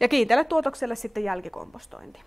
Ja kiinteälle tuotokselle sitten jälkikompostointi.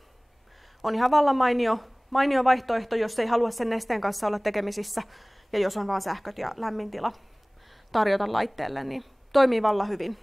On ihan vallan mainio, mainio vaihtoehto, jos ei halua sen nesteen kanssa olla tekemisissä ja jos on vain sähköt ja lämmintila tarjota laitteelle, niin toimii vallan hyvin.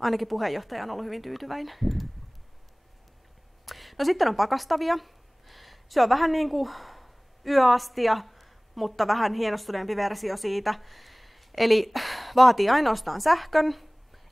Ainakin puheenjohtaja on ollut hyvin tyytyväinen. No sitten on pakastavia. Se on vähän niin kuin yöastia, mutta vähän hienostuneempi versio siitä. Eli vaatii ainoastaan sähkön,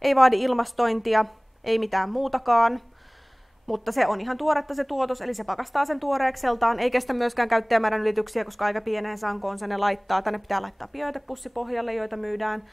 ei vaadi ilmastointia, ei mitään muutakaan. Mutta se on ihan tuoretta se tuotos, eli se pakastaa sen tuoreekseltaan, ei kestä myöskään käyttäjämäärän ylityksiä, koska aika pieneen sankoon se ne laittaa. Tänne pitää laittaa bioitepussipohjalle, joita myydään.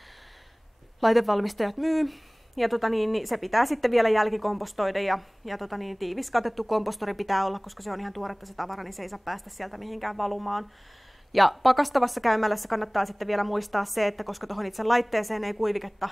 Laitevalmistajat myy. Ja tota niin, niin se pitää sitten vielä jälkikompostoida ja, ja tota niin, tiivis katettu kompostori pitää olla, koska se on ihan tuoretta se tavara, niin se ei saa päästä sieltä mihinkään valumaan. Ja pakastavassa käymälässä kannattaa sitten vielä muistaa se, että koska tuohon itse laitteeseen ei kuiviketta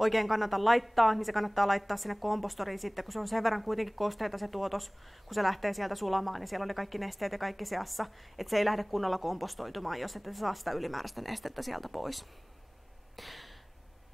oikein kannata laittaa, niin se kannattaa laittaa sinne kompostoriin sitten, kun se on sen verran kuitenkin kosteita se tuotos, kun se lähtee sieltä sulamaan, niin siellä ne kaikki nesteet ja kaikki seassa, että se ei lähde kunnolla kompostoitumaan, jos ette saa sitä ylimääräistä nestettä sieltä pois.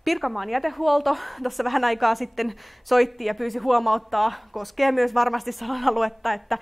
Pirkanmaan jätehuolto tuossa vähän aikaa sitten soitti ja pyysi huomauttaa, koskee myös varmasti salan aluetta, että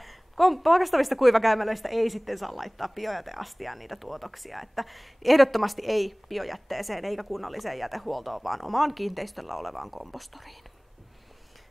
pakastavista kuivakäymälöistä ei sitten saa laittaa biojäteastiaan niitä tuotoksia. Että ehdottomasti ei biojätteeseen eikä kunnalliseen jätehuoltoon, vaan omaan kiinteistöllä olevaan kompostoriin.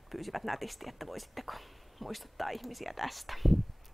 Pyysivät nätisti, että voisitteko muistuttaa ihmisiä tästä.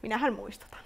Minähän muistutan.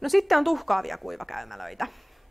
No sitten on tuhkaavia kuivakäymälöitä.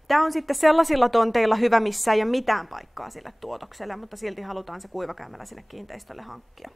Tämä on sitten sellaisilla tonteilla hyvä, missä ei ole mitään paikkaa sille tuotokselle, mutta silti halutaan se kuivakäymälä sinne kiinteistölle hankkia.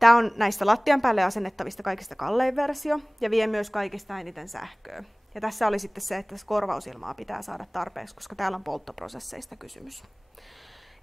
Tämä on näistä lattian päälle asennettavista kaikista kallein versio ja vie myös kaikista eniten sähköä. Ja tässä oli sitten se, että korvausilmaa pitää saada tarpeeksi, koska täällä on polttoprosesseista kysymys.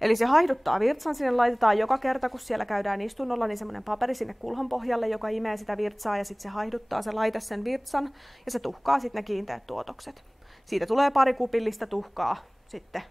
Eli se haihduttaa virtsan, sinne laitetaan joka kerta, kun siellä käydään istunnolla, niin semmoinen paperi sinne kulhon pohjalle, joka imee sitä virtsaa ja sitten se haihduttaa se laite sen virtsan ja se tuhkaa sitten ne kiinteät tuotokset. Siitä tulee pari kupillista tuhkaa sitten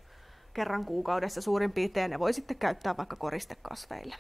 kerran kuukaudessa suurin piirtein ja voi sitten käyttää vaikka koristekasveille.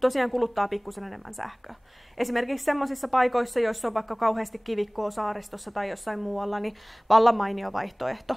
Tosiaan kuluttaa pikkusen enemmän sähköä. Esimerkiksi sellaisissa paikoissa, joissa on vaikka kauheasti kivikkoa saaristossa tai jossain muualla, niin vallan mainio vaihtoehto.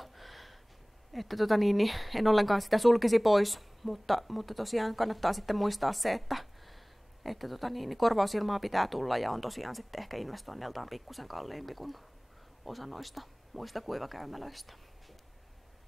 Että tota niin, niin en ollenkaan sitä sulkisi pois, mutta, mutta tosiaan kannattaa sitten muistaa se, että, että tota niin, niin korvausilmaa pitää tulla ja on tosiaan sitten ehkä investoinniltaan pikkusen kalliimpi kuin osa noista muista kuivakäymälöistä.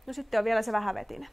No sitten on vielä se vähävetinen.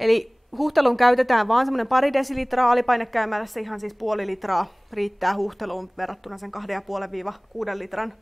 Eli huhteluun käytetään vain semmoinen pari desilitraa alipainekäymälässä, ihan siis puoli litraa riittää huhteluun verrattuna sen 2,5-6 litran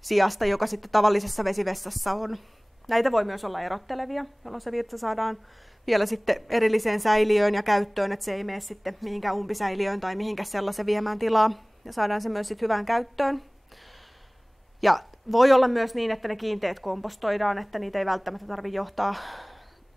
sijasta, joka sitten tavallisessa vesivessassa on. Näitä voi myös olla erottelevia, jolloin se virtsa saadaan vielä sitten erilliseen säiliöön ja käyttöön, että se ei mene sitten mihinkään umpisäiliöön tai mihinkään sellaisen viemään tilaa. Ja saadaan se myös sitten hyvään käyttöön. Ja voi olla myös niin, että ne kiinteät kompostoidaan, että niitä ei välttämättä tarvitse johtaa,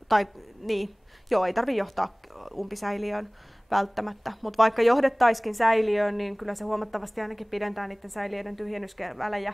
tai niin, joo, ei tarvitse johtaa umpisäiliöön välttämättä. Mutta vaikka johdettaisikin säiliöön, niin kyllä se huomattavasti ainakin pidentää niiden säiliöiden tyhjennysvälejä,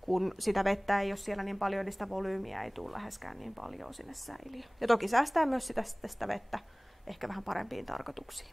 kun sitä vettä ei ole siellä niin paljon, niin sitä volyymiä ei tule läheskään niin paljon sinne säiliöön. Ja toki säästää myös sitä, sitä vettä ehkä vähän parempiin tarkoituksiin.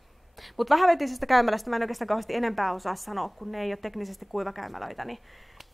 Mutta vähävetisestä käymälästä mä en oikeastaan kauheasti enempää osaa sanoa, kun ne ei ole teknisesti kuivakäymälöitä, niin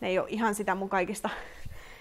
ne ei ole ihan sitä mun kaikista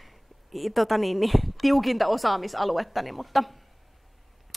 tota niin, niin, tiukinta osaamisaluettani, mutta,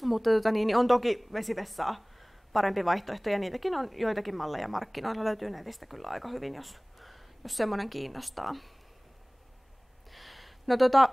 mutta tota niin, niin on toki vesivessaa parempi vaihtoehto, ja niitäkin on joitakin malleja markkinoilla, löytyy netistä kyllä aika hyvin, jos, jos semmoinen kiinnostaa. No tota,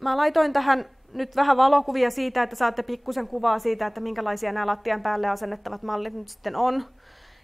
mä laitoin tähän nyt vähän valokuvia siitä, että saatte pikkusen kuvaa siitä, että minkälaisia nämä lattian päälle asennettavat mallit nyt sitten on.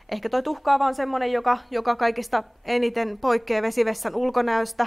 Ehkä tuo tuhkaava on semmoinen, joka, joka kaikista eniten poikkeaa vesivessan ulkonäöstä.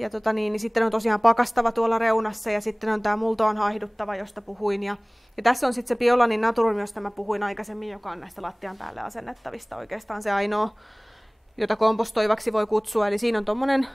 Ja tota niin, niin sitten on tosiaan pakastava tuolla reunassa ja sitten on tämä multoon haihduttava, josta puhuin. Ja, ja tässä on sitten se Biolanin Naturum, josta mä puhuin aikaisemmin, joka on näistä lattian päälle asennettavista oikeastaan se ainoa, jota kompostoivaksi voi kutsua. Eli siinä on tuommoinen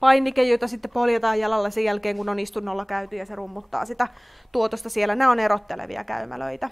painike, jota sitten poljetaan jalalla sen jälkeen, kun on istunnolla käyty ja se rummuttaa sitä tuotosta siellä. Nämä on erottelevia käymälöitä.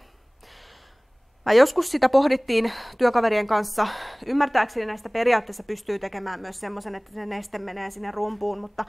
Mä joskus sitä pohdittiin työkaverien kanssa. Ymmärtääkseni näistä periaatteessa pystyy tekemään myös semmoisen, että se neste menee sinne rumpuun, mutta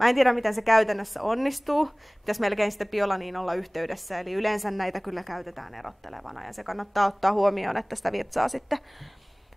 mä en tiedä, miten se käytännössä onnistuu. Pitäisi melkein sitten biolaniin olla yhteydessä, eli yleensä näitä kyllä käytetään erottelevana, ja se kannattaa ottaa huomioon, että sitä virtsaa sitten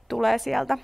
tulee sieltä.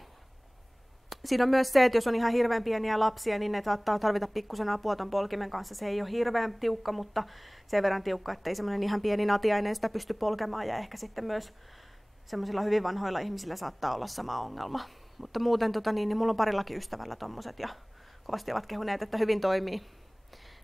Siinä on myös se, että jos on ihan hirveän pieniä lapsia, niin ne saattaa tarvita pikkusen apua ton polkimen kanssa. Se ei ole hirveän tiukka, mutta sen verran tiukka, että ei semmoinen ihan pieni natiainen sitä pysty polkemaan. Ja ehkä sitten myös semmoisilla hyvin vanhoilla ihmisillä saattaa olla sama ongelma. Mutta muuten tota, niin, niin mulla on parillakin ystävällä tommoset ja kovasti ovat kehuneet, että hyvin toimii.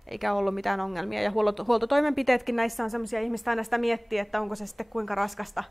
Eikä ollut mitään ongelmia. Ja huoltotoimenpiteetkin näissä on semmoisia ihmistä aina sitä miettiä, että onko se sitten kuinka raskasta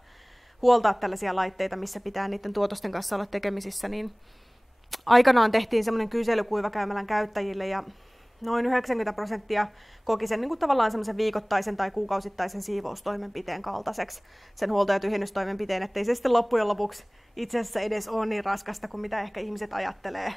huoltaa tällaisia laitteita, missä pitää niiden tuotosten kanssa olla tekemisissä, niin aikanaan tehtiin semmoinen kysely kuivakäymälän käyttäjille ja noin 90 prosenttia koki sen niin kuin tavallaan semmoisen viikoittaisen tai kuukausittaisen siivoustoimenpiteen kaltaiseksi sen huolto- ja tyhjennystoimenpiteen, ettei se sitten loppujen lopuksi itse asiassa edes ole niin raskasta kuin mitä ehkä ihmiset ajattelee,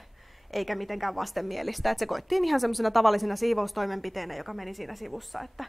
eikä mitenkään vastenmielistä. Että se koettiin ihan semmoisena tavallisena siivoustoimenpiteenä, joka meni siinä sivussa, että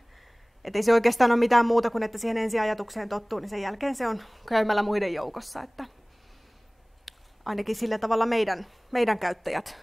et ei se oikeastaan ole mitään muuta kuin, että siihen ensiajatukseen tottuu, niin sen jälkeen se on käymällä muiden joukossa. Että ainakin sillä tavalla meidän, meidän käyttäjät,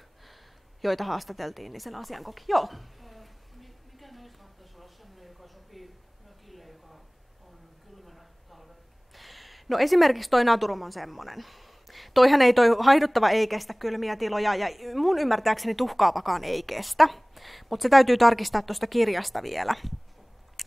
joita haastateltiin, niin sen asian koki. Joo. Mikä noista mahtaisi olla sellainen, joka sopii mökille, joka on kylmänä talven? No esimerkiksi toi Naturum on semmoinen. Toihan ei toi haihduttava ei kestä kylmiä tiloja ja mun ymmärtääkseni tuhkaavakaan ei kestä, mutta se täytyy tarkistaa tuosta kirjasta vielä.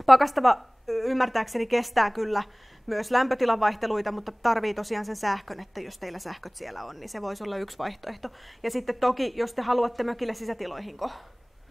Pakastava ymmärtääkseni kestää kyllä myös lämpötilan vaihteluita, mutta tarvii tosiaan sen sähkön, että jos teillä sähköt siellä on, niin se voisi olla yksi vaihtoehto. Ja sitten toki, jos te haluatte mökille sisätiloihinko,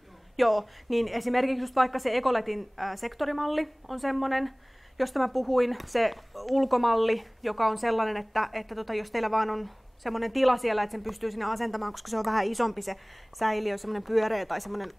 Joo. Joo, niin esimerkiksi just vaikka se Ekoletin äh, sektorimalli on semmoinen, josta mä puhuin, se ulkomalli, joka on sellainen, että, että tota, jos teillä vaan on semmoinen tila siellä, että sen pystyy sinne asentamaan, koska se on vähän isompi se säiliö, semmoinen pyöreä tai semmoinen,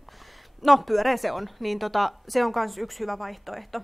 no pyöreä se on, niin tota, se on myös yksi hyvä vaihtoehto.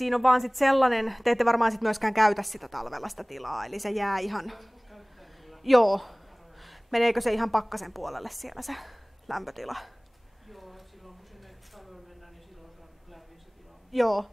Siinä on vaan sitten sellainen, te ette varmaan sit myöskään käytä sitä talvella sitä tilaa, eli se jää ihan, joo, meneekö se ihan pakkasen puolelle siellä se lämpötila? Joo, silloin kun sinne mennään, niin silloin on lämmin se tila. Joo.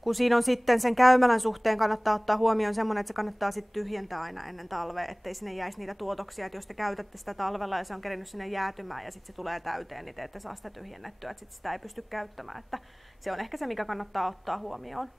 Kun siinä on sitten sen käymälän suhteen kannattaa ottaa huomioon semmoinen, että se kannattaa sitten tyhjentää aina ennen talvea, ettei sinne jäisi niitä tuotoksia. Että jos te käytätte sitä talvella ja se on kerinyt sinne jäätymään ja sitten se tulee täyteen, niin te ette saa sitä tyhjennettyä, että sitten sitä ei pysty käyttämään. Että se on ehkä se, mikä kannattaa ottaa huomioon.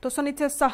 Tuossa on itse asiassa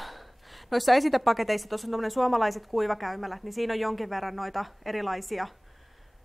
noissa esitepaketeissa, tuossa on suomalaiset kuivakäymälät, niin siinä on jonkin verran noita erilaisia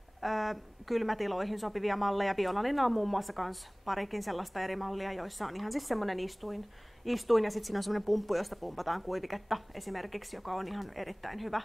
ö, kylmätiloihin sopivia malleja. Biolanina on muun muassa kans parikin sellaista eri mallia, joissa on ihan siis semmoinen istuin, istuin ja sitten siinä on semmoinen pumppu, josta pumpataan kuiviketta esimerkiksi, joka on ihan erittäin hyvä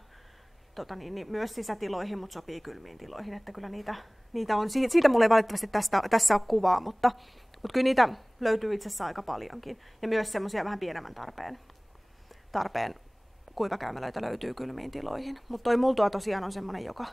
tota niin, niin myös sisätiloihin, mutta sopii kylmiin tiloihin, että kyllä niitä, niitä on. Siitä, siitä mulla ei valitettavasti tästä, tässä ole kuvaa, mutta, mutta kyllä niitä löytyy itse asiassa aika paljonkin. Ja myös semmoisia vähän pienemmän tarpeen, tarpeen kuivakäymälöitä löytyy kylmiin tiloihin. Mutta toi multua tosiaan on semmoinen, joka,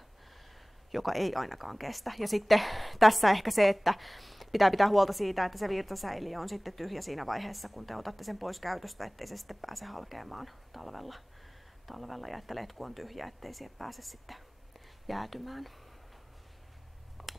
joka ei ainakaan kestä. Ja sitten tässä ehkä se, että pitää pitää huolta siitä, että se virtasäiliö on sitten tyhjä siinä vaiheessa, kun te otatte sen pois käytöstä, ettei se sitten pääse halkeamaan talvella, talvella ja että letku on tyhjä, ettei siihen pääse sitten jäätymään.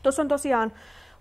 Tuossa on tosiaan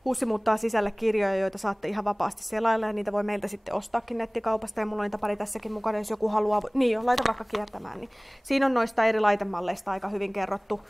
Hussi muuttaa sisälle kirjoja, joita saatte ihan vapaasti selailla ja niitä voi meiltä sitten ostaakin nettikaupasta ja mulla on niitä pari tässäkin mukana, jos joku haluaa. Niin jo, laita vaikka kiertämään. Niin siinä on noista eri laitemalleista aika hyvin kerrottu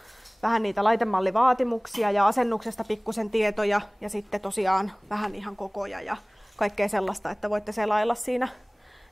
vähän niitä laitemallivaatimuksia ja asennuksesta pikkusen tietoja ja sitten tosiaan vähän ihan kokoja ja kaikkea sellaista, että voitte selailla siinä,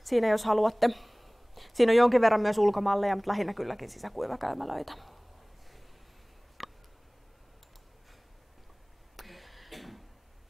siinä jos haluatte. Siinä on jonkin verran myös ulkomalleja, mutta lähinnä kylläkin sisäkuivakäymälöitä.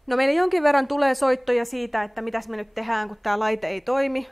No meille jonkin verran tulee soittoja siitä, että mitäs me nyt tehdään, kun tämä laite ei toimi.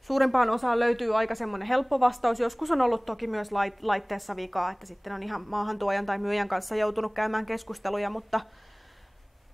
Suurimpaan osaan löytyy aika semmoinen helppo vastaus. Joskus on ollut toki myös laitteessa vikaa, että sitten on ihan maahantuojan tai myyjän kanssa joutunut käymään keskusteluja, mutta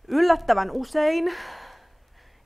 yllättävän usein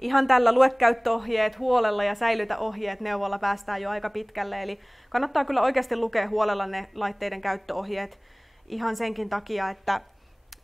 ihan tällä luekäyttöohjeet huolella ja säilytä ohjeet neuvolla päästään jo aika pitkälle. Eli kannattaa kyllä oikeasti lukea huolella ne laitteiden käyttöohjeet ihan senkin takia, että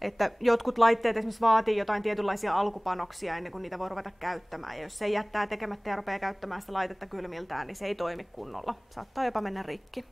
että jotkut laitteet esimerkiksi vaatii jotain tietynlaisia alkupanoksia ennen kuin niitä voi ruveta käyttämään. Ja jos se jättää tekemättä ja rupeaa käyttämään sitä laitetta kylmiltään, niin se ei toimi kunnolla. Saattaa jopa mennä rikki.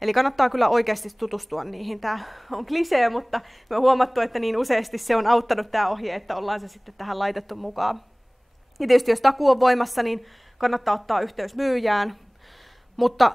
Eli kannattaa kyllä oikeasti tutustua niihin. Tämä on klisee, mutta me on huomattu, että niin useasti se on auttanut tämä ohje, että ollaan se sitten tähän laitettu mukaan. Ja tietysti jos takuu on voimassa, niin kannattaa ottaa yhteys myyjään. Mutta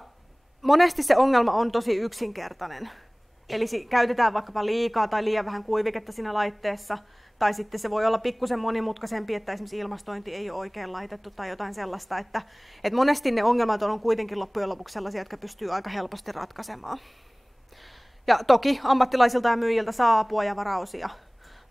monesti se ongelma on tosi yksinkertainen. Eli käytetään vaikkapa liikaa tai liian vähän kuiviketta siinä laitteessa, tai sitten se voi olla pikkusen monimutkaisempi, että esimerkiksi ilmastointi ei ole oikein laitettu tai jotain sellaista, että, että monesti ne ongelmat on kuitenkin loppujen lopuksi sellaisia, jotka pystyy aika helposti ratkaisemaan. Ja toki ammattilaisilta ja myyjiltä saa apua ja varausia,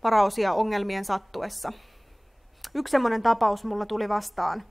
varausia ongelmien sattuessa. Yksi semmoinen tapaus mulla tuli vastaan.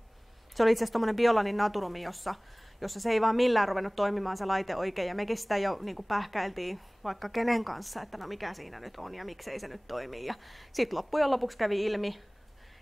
Se oli itse asiassa Biolanin naturumi, jossa jossa se ei vaan millään ruvennut toimimaan se laite oikein. Ja mekin sitä jo niin kuin pähkäiltiin vaikka kenen kanssa, että no mikä siinä nyt on ja miksei se nyt toimii. Ja sitten loppujen lopuksi kävi ilmi,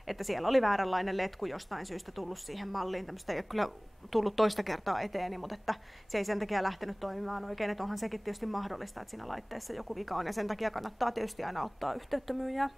että siellä oli vääränlainen letku jostain syystä tullut siihen malliin. Tämmöistä ei ole kyllä tullut toista kertaa eteeni, mutta että se ei sen takia lähtenyt toimimaan oikein. Että onhan sekin tietysti mahdollista, että siinä laitteessa joku vika on. Ja sen takia kannattaa tietysti aina ottaa yhteyttä myyjää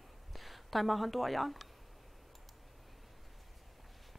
tai maahantuojaan.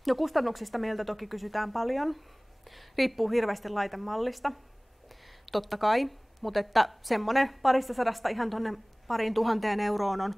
No kustannuksista meiltä toki kysytään paljon. Riippuu hirveästi laitemallista, totta kai, mutta että semmoinen parista sadasta ihan tuonne pariin tuhanteen euroon on,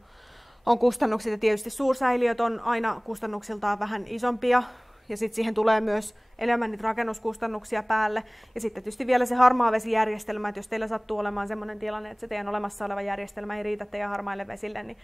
on kustannukset. Ja tietysti suursäiliöt on aina kustannuksiltaan vähän isompia, ja sitten siihen tulee myös enemmän niitä rakennuskustannuksia päälle. Ja sitten tietysti vielä se harmaa vesijärjestelmä, että jos teillä sattuu olemaan sellainen tilanne, että se teidän olemassa oleva järjestelmä ei riitä teidän harmaille vesille, niin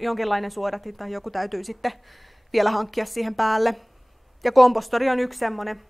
jonkinlainen suodatin tai joku täytyy sitten vielä hankkia siihen päälle. Ja kompostori on yksi semmoinen,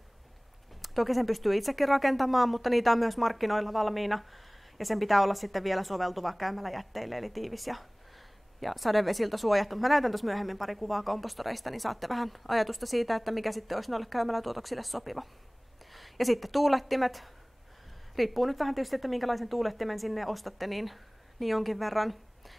Toki sen pystyy itsekin rakentamaan, mutta niitä on myös markkinoilla valmiina. Ja sen pitää olla sitten vielä soveltuva käymäläjätteille, eli tiivis ja, ja sadevesiltä suojattu. Mä näytän tuossa myöhemmin pari kuvaa kompostoreista, niin saatte vähän ajatusta siitä, että mikä sitten olisi noille käymälätuotoksille sopiva. Ja sitten tuulettimet. Riippuu nyt vähän tietysti, että minkälaisen tuulettimen sinne ostatte, niin, niin jonkin verran.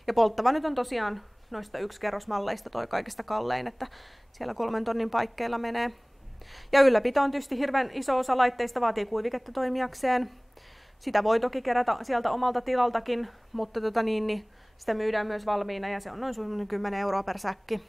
Ja polttava nyt on tosiaan noista yksikerrosmalleista toi kaikista kallein, että siellä kolmen tonnin paikkeilla menee. Ja ylläpito on tietysti hirveän iso osa laitteista, vaatii kuiviketta toimijakseen. Sitä voi toki kerätä sieltä omalta tilaltakin, mutta tota niin, niin sitä myydään myös valmiina ja se on noin 10 euroa per säkki.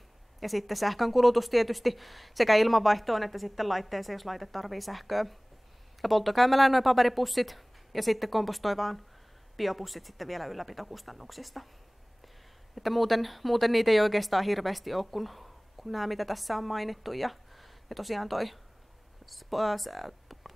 Ja sitten sähkön kulutus tietysti sekä ilmanvaihtoon että sitten laitteeseen, jos laite tarvii sähköä. Ja polttokäymälään noin paperipussit ja sitten kompostoivaan biopussit sitten vielä ylläpitokustannuksista. Että muuten, muuten niitä ei oikeastaan hirveästi ole kuin, kuin nämä, mitä tässä on mainittu. Ja, ja tosiaan toi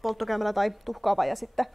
polttokäymälä tai tuhkaava ja sitten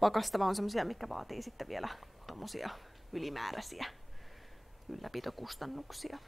pakastava on sellaisia, mikä vaatii sitten vielä tuommoisia ylimääräisiä ylläpitokustannuksia.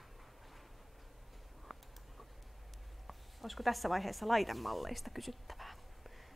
Olisiko tässä vaiheessa laitemalleista kysyttävää?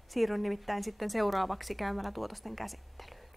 Siirryn nimittäin sitten seuraavaksi käymällä tuotosten käsittelyyn.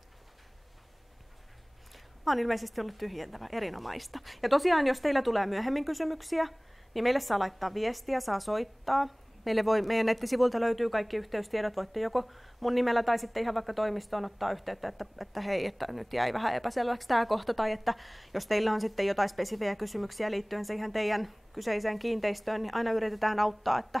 Mä oon ilmeisesti ollut tyhjentävä, erinomaista. Ja tosiaan, jos teillä tulee myöhemmin kysymyksiä, niin meille saa laittaa viestiä, saa soittaa. Meille voi, meidän nettisivulta löytyy kaikki yhteystiedot, voitte joko mun nimellä tai sitten ihan vaikka toimistoon ottaa yhteyttä, että, että hei, että nyt jäi vähän epäselväksi tämä kohta, tai että jos teillä on sitten jotain spesifejä kysymyksiä liittyen siihen teidän kyseiseen kiinteistöön, niin aina yritetään auttaa, että,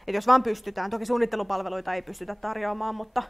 että jos vaan pystytään. Toki suunnittelupalveluita ei pystytä tarjoamaan, mutta,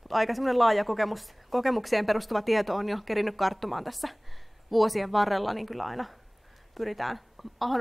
mutta aika semmoinen laaja kokemus, kokemukseen perustuva tieto on jo kerinyt karttumaan tässä vuosien varrella, niin kyllä aina pyritään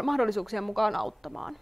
mahdollisuuksien mukaan auttamaan.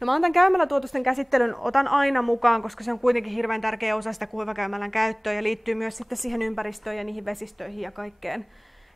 No mä otan käymälätuotosten käsittelyn otan aina mukaan, koska se on kuitenkin hirveän tärkeä osa sitä kuivakäymälän käyttöä ja liittyy myös sitten siihen ympäristöön ja niihin vesistöihin ja kaikkeen.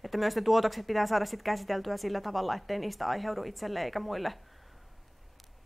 Että myös ne tuotokset pitää saada sitten käsiteltyä sillä tavalla, ettei niistä aiheudu itselle eikä muille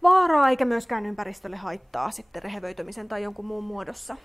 vaaraa eikä myöskään ympäristölle haittaa sitten rehevöitymisen tai jonkun muun muodossa.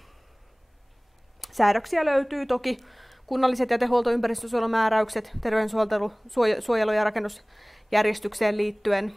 Säädöksiä löytyy toki kunnalliset jätehuolto- ja ympäristösuojelumääräykset, terveydensuojelu- ja rakennusjärjestykseen liittyen.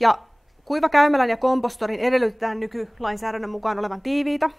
Ja kuivakäymälän ja kompostorin edellytetään nykylainsäädännön mukaan olevan tiiviitä,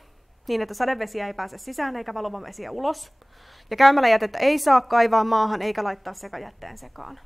niin että sadevesiä ei pääse sisään eikä vesiä ulos. Ja käymäläjätettä ei saa kaivaa maahan eikä laittaa sekajätteen sekaan.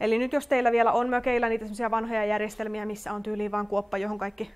Eli nyt jos teillä vielä on mökeillä niitä vanhoja järjestelmiä, missä on tyyliin vain kuoppa, johon kaikki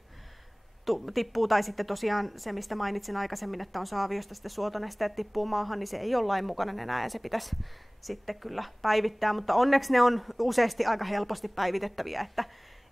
tippuu, tai sitten tosiaan se, mistä mainitsin aikaisemmin, että on saaviosta sitten suotonesteet tippuu maahan, niin se ei ole lain mukainen enää, ja se pitäisi sitten kyllä päivittää, mutta onneksi ne on useasti aika helposti päivitettäviä, että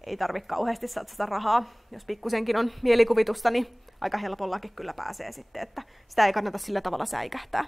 ei tarvitse kauheasti satsata rahaa. Jos pikkusenkin on mielikuvitusta, niin aika helpollakin kyllä pääsee sitten, että sitä ei kannata sillä tavalla säikähtää.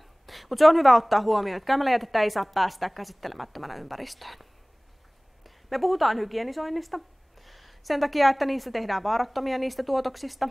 Mutta se on hyvä ottaa huomioon, että käymäläjätettä ei saa päästää käsittelemättömänä ympäristöön. Me puhutaan hygienisoinnista, sen takia, että niistä tehdään vaarattomia niistä tuotoksista.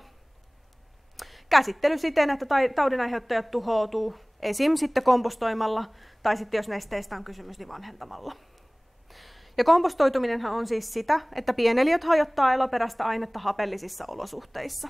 Käsittely siten, että taudinaiheuttajat tuhoutuu esim. sitten kompostoimalla tai sitten jos nesteistä on kysymys, niin vanhentamalla. Ja kompostoituminenhan on siis sitä, että pieneliöt hajottaa eloperäistä ainetta hapellisissa olosuhteissa.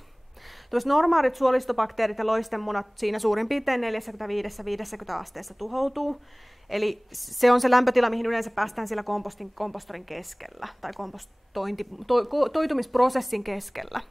Tuossa normaalit suolistobakteerit ja loistenmunat siinä suurin piirtein 45-50 asteessa tuhoutuu, Eli se on se lämpötila, mihin yleensä päästään sillä kompostin, kompostorin keskellä tai kompostointi, to, toitumisprosessin keskellä.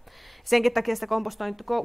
Senkin takia sitä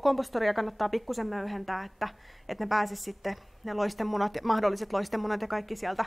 kompostoria kannattaa pikkusen möyhentää, että, että ne pääsisi sitten ne loistemunat, mahdolliset loistemunat ja kaikki sieltä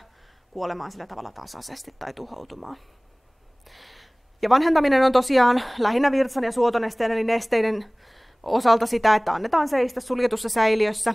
kuolemaan sillä tavalla tasaisesti tai tuhoutumaan. Ja vanhentaminen on tosiaan lähinnä virtsan ja suotonesteen eli nesteiden osalta sitä, että annetaan seistä suljetussa säiliössä.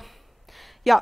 Ja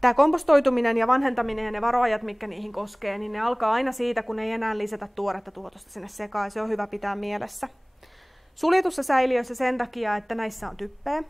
tämä kompostoituminen ja vanhentaminen ja ne varoajat, mitkä niihin koskee, niin ne alkaa aina siitä, kun ei enää lisätä tuoretta tuotosta sinne sekaan. Se on hyvä pitää mielessä. Suljetussa säiliössä sen takia, että näissä on typpeä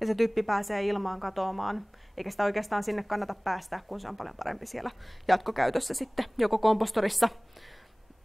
ja se typpi pääsee ilmaan katoamaan. Eikä sitä oikeastaan sinne kannata päästä, kun se on paljon parempi siellä jatkokäytössä sitten, joko kompostorissa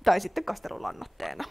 tai sitten kastelulannoitteena.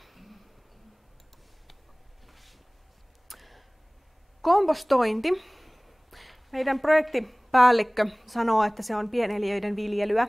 Kompostointi. Meidän projekti päällikkö sanoo, että se on pieneliöiden viljelyä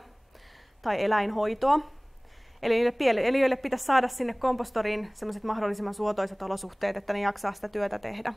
tai eläinhoitoa. Eli niille pieneliöille pitäisi saada sinne kompostoriin sellaiset mahdollisimman suotoiset olosuhteet, että ne jaksaa sitä työtä tehdä.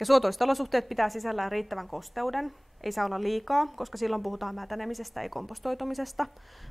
Ja suotoiset olosuhteet pitää sisällään riittävän kosteuden. Ei saa olla liikaa, koska silloin puhutaan mätänemisestä, ei kompostoitumisesta,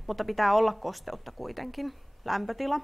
mutta pitää olla kosteutta kuitenkin. Lämpötila.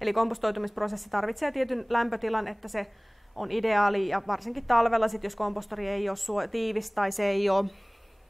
Eli kompostoitumisprosessi tarvitsee tietyn lämpötilan, että se on ideaali ja varsinkin talvella, sit jos kompostori ei ole tiivis tai se ei ole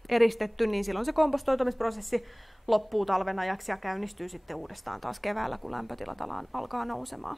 eristetty, niin silloin se kompostoitumisprosessi loppuu talven ajaksi ja käynnistyy sitten uudestaan taas keväällä, kun lämpötilat alkaa nousemaan.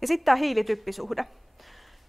Ja sitten tämä hiilityppisuhde.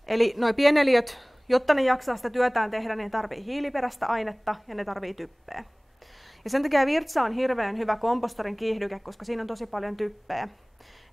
Eli nuo pieneliöt, jotta ne jaksaa sitä työtään tehdä, niin ne tarvii hiiliperäistä ainetta ja ne tarvii typpeä. Ja sen takia virtsa on hirveän hyvä kompostorin kiihdyke, koska siinä on tosi paljon typpeä.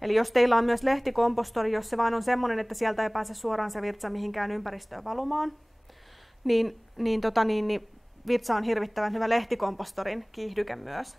Eli jos teillä on myös lehtikompostori, jos se vaan on semmoinen, että sieltä ei pääse suoraan se virtsa mihinkään ympäristöön valumaan, niin, niin, tota, niin, niin virtsa on hirvittävän hyvä lehtikompostorin kiihdyke myös.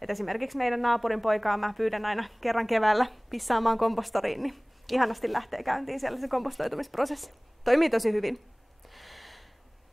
Et esimerkiksi meidän naapurin poikaa mä pyydän aina kerran keväällä pissaamaan kompostoriin, niin ihanasti lähtee käyntiin siellä se kompostoitumisprosessi. Toimii tosi hyvin.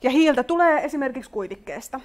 Ja hiiltä tulee esimerkiksi kuivikkeesta.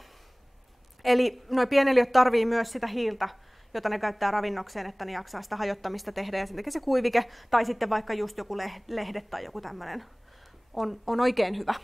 Eli nuo pieneliöt tarvii myös sitä hiiltä, jota ne käyttää ravinnokseen, että ne jaksaa sitä hajottamista tehdä. Ja sen takia se kuivike, tai sitten vaikka just joku lehdet tai joku tämmöinen, on, on oikein hyvä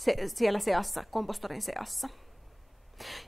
se, siellä seassa, kompostorin seassa.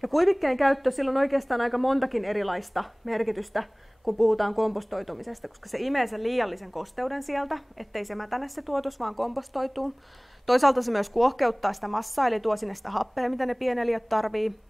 Ja kuivikkeen käyttö, sillä on oikeastaan aika montakin erilaista merkitystä, kun puhutaan kompostoitumisesta, koska se imee sen liiallisen kosteuden sieltä, ettei se mätänä se tuotos, vaan kompostoituu. Toisaalta se myös kuohkeuttaa sitä massaa, eli tuo sinne sitä happea, mitä ne pieneliöt tarvii.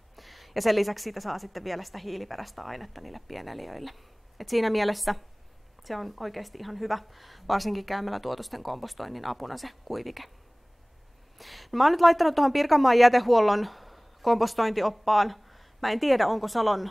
Ja sen lisäksi siitä saa sitten vielä sitä hiiliperäistä ainetta niille pieneliöille. Et siinä mielessä se on oikeasti ihan hyvä, varsinkin käymällä tuotosten kompostoinnin apuna se kuivike. No, mä oon nyt laittanut tuohon Pirkanmaan jätehuollon kompostointioppaan. Mä en tiedä, onko Salon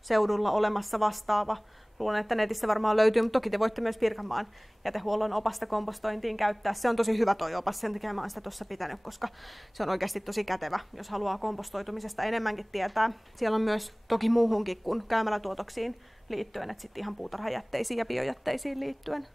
seudulla olemassa vastaava. Luulen, että netissä varmaan löytyy, mutta toki te voitte myös Pirkanmaan jätehuollon opasta kompostointiin käyttää. Se on tosi hyvä toi opas, sen takia mä oon sitä tuossa pitänyt, koska se on oikeasti tosi kätevä, jos haluaa kompostoitumisesta enemmänkin tietää. Siellä on myös toki muuhunkin kuin käymälätuotoksiin liittyen, että sitten ihan puutarhajätteisiin ja biojätteisiin liittyen.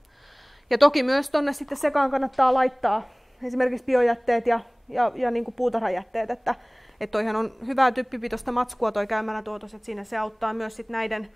Ja toki myös tonne sitten sekaan kannattaa laittaa esimerkiksi biojätteet ja, ja, ja niin kuin puutarhajätteet, että että toihan on hyvää typpipitoista matskua toi käymälätuotos, että siinä se auttaa myös sit näiden,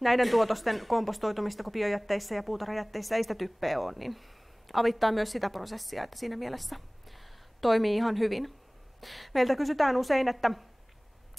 näiden tuotosten kompostoitumista, kun biojätteissä ja puutarhajätteissä ei sitä typpeä ole, niin avittaa myös sitä prosessia, että siinä mielessä toimii ihan hyvin. Meiltä kysytään usein, että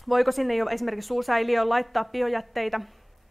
voiko sinne jo esimerkiksi suursäiliöön laittaa biojätteitä?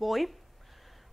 Voi,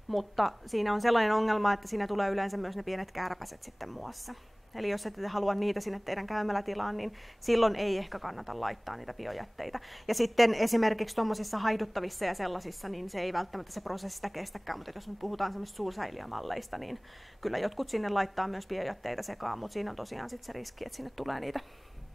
mutta siinä on sellainen ongelma, että siinä tulee yleensä myös ne pienet kärpäset sitten muassa. Eli jos ette halua niitä sinne teidän käymälätilaan, niin silloin ei ehkä kannata laittaa niitä biojätteitä. Ja sitten esimerkiksi tuommoisissa haiduttavissa ja sellaisissa, niin se ei välttämättä se prosessi sitä kestäkään, mutta jos me puhutaan semmoisista suursäiliömalleista, niin kyllä jotkut sinne laittaa myös biojätteitä sekaan, mutta siinä on tosiaan sitten se riski, että sinne tulee niitä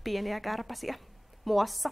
pieniä kärpäsiä muassa.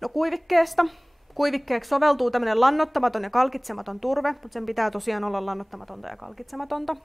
No kuivikkeesta. Kuivikkeeksi soveltuu tämmöinen lannottamaton ja kalkitsematon turve, mutta sen pitää tosiaan olla lannottamatonta ja kalkitsematonta.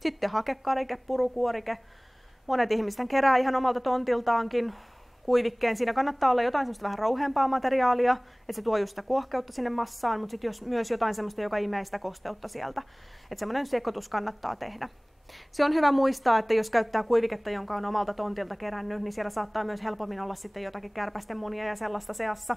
Sitten hakekarike, purukuorike. Monet ihmiset kerää ihan omalta tontiltaankin kuivikkeen. Siinä kannattaa olla jotain semmoista vähän rouheampaa materiaalia, että se tuo just sitä kuohkeutta sinne massaan, mutta sitten myös jotain semmoista, joka imee sitä kosteutta sieltä. Että semmoinen sekoitus kannattaa tehdä. Se on hyvä muistaa, että jos käyttää kuiviketta, jonka on omalta tontilta kerännyt, niin siellä saattaa myös helpommin olla sitten jotakin kärpästen munia ja sellaista seassa.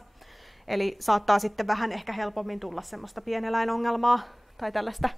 Eli saattaa sitten vähän ehkä helpommin tulla semmoista pieneläinongelmaa tai tällaista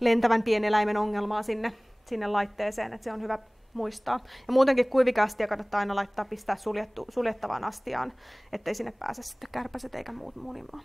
lentävän pieneläimen ongelmaa sinne, sinne laitteeseen, että se on hyvä muistaa. Ja muutenkin kuivikastia kannattaa aina laittaa pistää suljettu, suljettavaan astiaan, ettei sinne pääse sitten kärpäset eikä muut munimaan.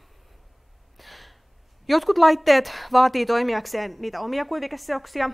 Jotkut laitteet vaatii toimijakseen niitä omia kuivikeseoksia.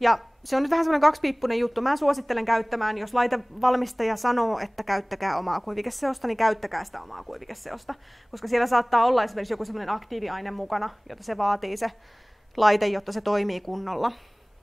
Ja se on nyt vähän semmoinen kaksipiippunen juttu. Mä suosittelen käyttämään, jos laitevalmistaja sanoo, että käyttäkää omaa kuivikeseosta, niin käyttäkää sitä omaa kuivikeseosta. Koska siellä saattaa olla esimerkiksi joku semmoinen aktiiviaine mukana, jota se vaatii se laite, jotta se toimii kunnolla.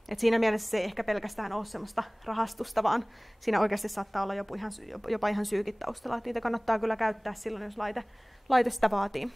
Et siinä mielessä se ei ehkä pelkästään ole semmoista rahastusta, vaan siinä oikeasti saattaa olla jopa ihan, jopa ihan syykin taustalla. Et niitä kannattaa kyllä käyttää silloin, jos laite, laite sitä vaatii.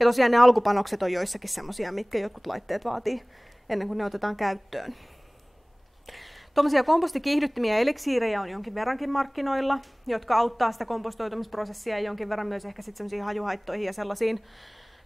Ja tosiaan ne alkupanokset on joissakin semmoisia, mitkä jotkut laitteet vaatii ennen kuin ne otetaan käyttöön. Tuommoisia kompostikiihdyttimiä eliksiirejä on jonkin verrankin markkinoilla, jotka auttaa sitä kompostoitumisprosessia ja jonkin verran myös ehkä sitten hajuhaittoihin ja sellaisiin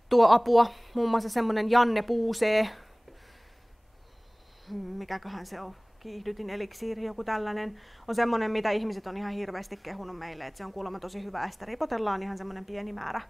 tuo apua. Muun muassa semmoinen Janne Puusee, mikäköhän se on, kiihdytin eliksiiri, joku tällainen, on semmoinen, mitä ihmiset on ihan hirveästi kehunut meille, että se on kuulemma tosi hyvä, ja sitä ripotellaan ihan semmoinen pieni määrä,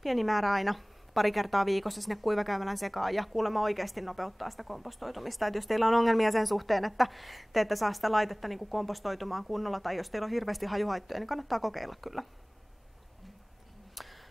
pieni määrä aina pari kertaa viikossa sinne kuivakäymälän sekaan ja kuulemma oikeasti nopeuttaa sitä kompostoitumista. Et jos teillä on ongelmia sen suhteen, että te ette saa sitä laitetta niin kuin kompostoitumaan kunnolla tai jos teillä on hirveästi hajuhaittoja, niin kannattaa kokeilla kyllä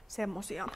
semmosia.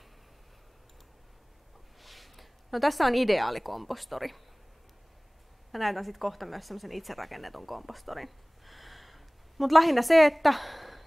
No tässä on ideaalikompostori. Mä näytän sitten kohta myös semmoisen itse rakennetun kompostorin. Mutta lähinnä se, että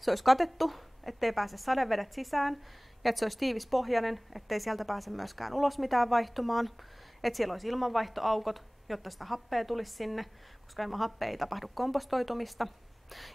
se olisi katettu, ettei pääse sadevedet sisään, ja että se olisi tiivispohjainen, ettei sieltä pääse myöskään ulos mitään vaihtumaan, että siellä olisi ilmanvaihtoaukot, jotta sitä happea tulisi sinne, koska ilman happea ei tapahdu kompostoitumista.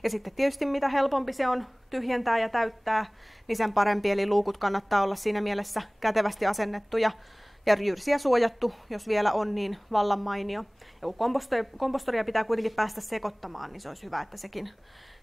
Ja sitten tietysti mitä helpompi se on tyhjentää ja täyttää, niin sen parempi. Eli luukut kannattaa olla siinä mielessä kätevästi asennettuja ja jyrsiä suojattu, jos vielä on, niin vallan mainio. Ja kun kompostoria pitää kuitenkin päästä sekoittamaan, niin se olisi hyvä, että sekin,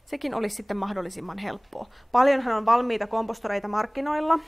sekin olisi sitten mahdollisimman helppoa. Paljonhan on valmiita kompostoreita markkinoilla.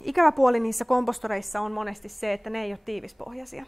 Ikävä puoli niissä kompostoreissa on monesti se, että ne ei ole tiivispohjaisia.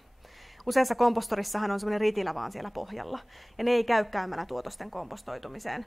Useassa kompostorissahan on semmoinen ritilä vaan siellä pohjalla, ja ne ei käy käymällä tuotosten kompostoitumiseen,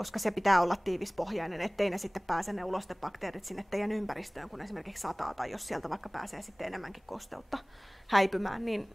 koska se pitää olla tiivispohjainen, ettei ne sitten pääse ne ulostebakteerit sinne teidän ympäristöön, kun esimerkiksi sataa, tai jos sieltä vaikka pääsee sitten enemmänkin kosteutta häipymään, niin,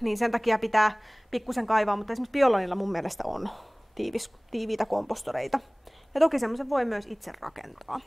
niin sen takia pitää pikkusen kaivaa, mutta esimerkiksi biolonilla mun mielestä on tiivis, tiiviitä kompostoreita. Ja toki semmoisen voi myös itse rakentaa.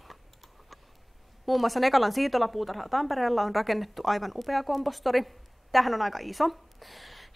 Muun muassa Nekalan siitolapuutarha Tampereella on rakennettu aivan upea kompostori. Tähän on aika iso.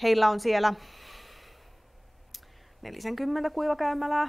Heillä on siellä 40 kuivakäymälää,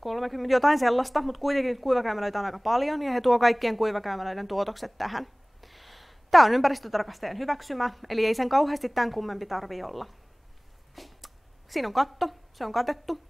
30, jotain sellaista, mutta kuitenkin kuivakäymälöitä on aika paljon ja he tuo kaikkien kuivakäymälöiden tuotokset tähän. Tämä on ympäristötarkastajan hyväksymä, eli ei sen kauheasti tämän kummempi tarvi olla. Siinä on katto, se on katettu.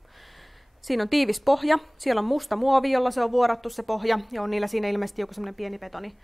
Siinä on tiivis pohja, siellä on musta muovi, jolla se on vuorattu se pohja, ja on niillä siinä ilmeisesti joku semmoinen pieni betoni,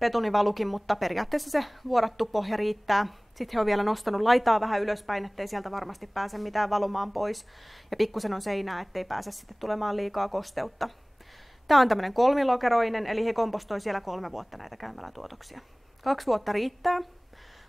betonivalukin, mutta periaatteessa se vuorattu pohja riittää. Sitten he on vielä nostanut laitaa vähän ylöspäin, ettei sieltä varmasti pääse mitään valumaan pois. Ja pikkusen on seinää, ettei pääse sitten tulemaan liikaa kosteutta. Tämä on tämmöinen kolmilokeroinen, eli he kompostoi siellä kolme vuotta näitä käymälätuotoksia. Kaksi vuotta riittää,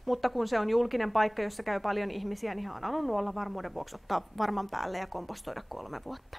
mutta kun se on julkinen paikka, jossa käy paljon ihmisiä, niin hän on annettu olla varmuuden vuoksi ottaa varman päälle ja kompostoida kolme vuotta.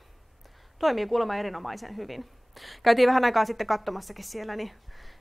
Toimii kuulemma erinomaisen hyvin. Käytiin vähän aikaa sitten katsomassakin siellä, niin,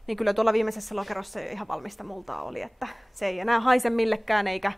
niin kyllä tuolla viimeisessä lokerossa ihan valmista multaa oli, että se ei enää haise millekään eikä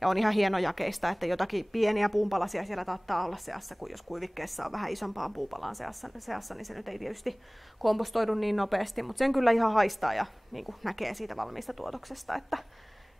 ja on ihan hieno jakeista, että jotakin pieniä puunpalasia siellä taattaa olla seassa, kun jos kuivikkeessa on vähän isompaan puupalaan seassa, seassa niin se nyt ei tietysti kompostoidu niin nopeasti, mutta sen kyllä ihan haistaa ja niin kuin näkee siitä valmiista tuotoksesta, että,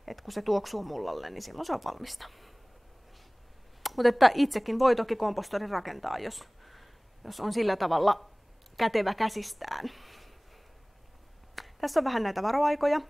että kun se tuoksuu mullalle, niin silloin se on valmista. Mutta että itsekin voi toki kompostorin rakentaa, jos, jos on sillä tavalla kätevä käsistään. Tässä on vähän näitä varoaikoja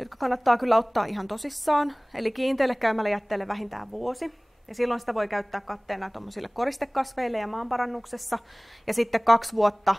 jotka kannattaa kyllä ottaa ihan tosissaan. Eli kiinteille käymällä jätteelle vähintään vuosi. Ja silloin sitä voi käyttää katteena tuommoisille koristekasveille ja maanparannuksessa. Ja sitten kaksi vuotta,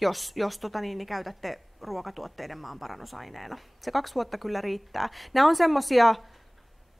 jos, jos tota niin, niin käytätte ruokatuotteiden maanparannusaineena. Se kaksi vuotta kyllä riittää. Nämä on semmoisia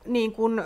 niin kuin,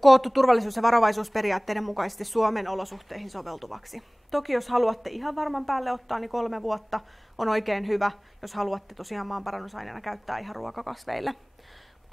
koottu turvallisuus- ja varovaisuusperiaatteiden mukaisesti Suomen olosuhteihin soveltuvaksi. Toki jos haluatte ihan varman päälle ottaa, niin kolme vuotta on oikein hyvä, jos haluatte tosiaan maanparannusaineena käyttää ihan ruokakasveille.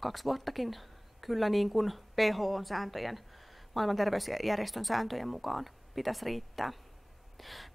Kaksi vuottakin kyllä niin kuin WHO-sääntöjen, maailman terveysjärjestön sääntöjen mukaan pitäisi riittää.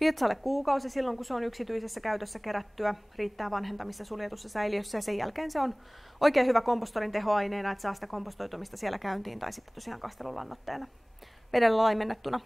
Virtsalle kuukausi silloin, kun se on yksityisessä käytössä kerättyä, riittää vanhentamissa suljetussa säiliössä ja sen jälkeen se on oikein hyvä kompostorin tehoaineena, että saa sitä kompostoitumista siellä käyntiin tai sitten tosiaan kastelulannoitteena vedellä laimennettuna.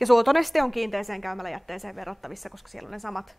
Ja suotoneste on kiinteeseen käymällä jätteeseen verrattavissa, koska siellä on ne samat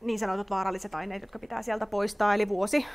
niin sanotut vaaralliset aineet, jotka pitää sieltä poistaa. Eli vuosi,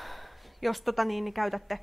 jos tota niin, niin käytätte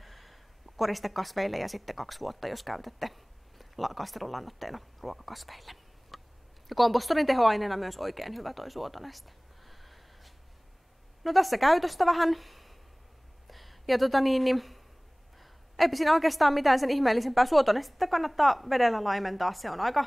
koristekasveille ja sitten kaksi vuotta, jos käytätte kastelulannoitteena ruokakasveille. Ja kompostorin tehoaineena myös oikein hyvä toi suotoneste. No tässä käytöstä vähän. Ja tota niin, niin eipä siinä oikeastaan mitään sen ihmeellisempää. Suotonestettä kannattaa vedellä laimentaa. Se on aika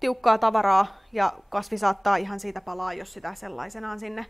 tiukkaa tavaraa ja kasvi saattaa ihan siitä palaa, jos sitä sellaisenaan sinne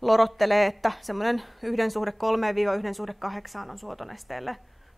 lorottelee, että semmoinen yhden suhde 3-yhden suhde 8 on suotonesteelle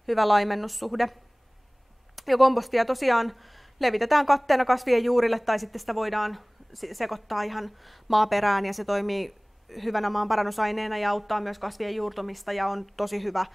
hyvä laimennussuhde. Ja kompostia tosiaan levitetään katteena kasvien juurille tai sitten sitä voidaan sekoittaa ihan maaperään ja se toimii hyvänä maanparannusaineena ja auttaa myös kasvien juurtumista ja on tosi hyvä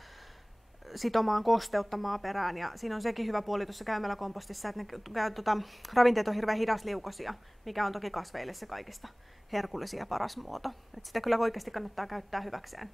sitomaan kosteutta maaperään. Ja siinä on sekin hyvä puoli tuossa käymällä kompostissa, että ne, tota, ravinteet on hirveän hidasliukosia, mikä on toki kasveille se kaikista herkullisia ja paras muoto. Et sitä kyllä oikeasti kannattaa käyttää hyväkseen,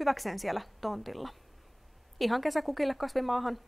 hyväkseen siellä tontilla. Ihan kesäkukille, kasvimaahan,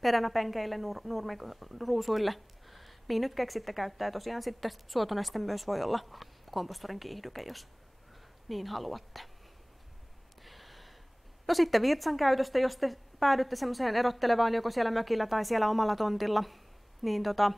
peränäpenkeille, nur, nurmi, ruusuille, mihin nyt keksitte käyttää. Ja tosiaan sitten suotoneste myös voi olla kompostorin kiihdyke, jos niin haluatte. No sitten virtsan käytöstä, jos te päädytte semmoiseen erottelevaan joko siellä mökillä tai siellä omalla tontilla, niin tota,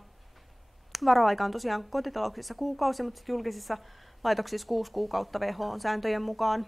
varoaika on tosiaan kotitalouksissa kuukausi, mutta sitten julkisissa laitoksissa kuusi kuukautta WHO-sääntöjen mukaan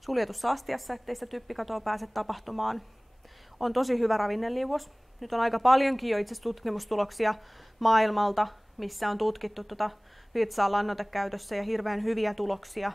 suljetussa astiassa, ettei sitä typpikatoa pääse tapahtumaan. On tosi hyvä ravinneliuos. Nyt on aika paljonkin jo itse tutkimustuloksia maailmalta missä on tutkittu tuota virtsaa lannoitekäytössä ja hirveän hyviä tuloksia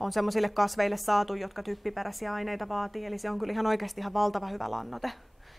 on semmoisille kasveille saatu, jotka typpiperäisiä aineita vaatii. Eli se on kyllä ihan oikeasti ihan valtava hyvä lannoite.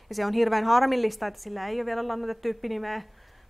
Ja se on hirveän harmillista, että sillä ei ole vielä lannotetyyppinimeä.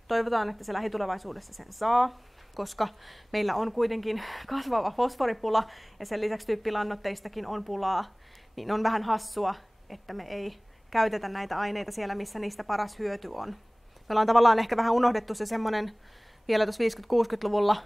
Toivotaan, että se lähitulevaisuudessa sen saa, koska meillä on kuitenkin kasvava fosforipula ja sen lisäksi tyyppilannotteistakin on pulaa. Niin on vähän hassua, että me ei käytetä näitä aineita siellä, missä niistä paras hyöty on. Me ollaan tavallaan ehkä vähän unohdettu se semmoinen vielä tuossa 50-60-luvulla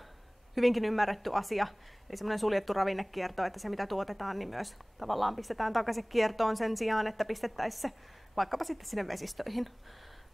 hyvinkin ymmärretty asia, eli semmoinen suljettu ravinnekierto, että se mitä tuotetaan, niin myös tavallaan pistetään takaisin kiertoon sen sijaan, että pistettäisiin se vaikkapa sitten sinne vesistöihin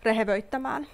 rehevöittämään.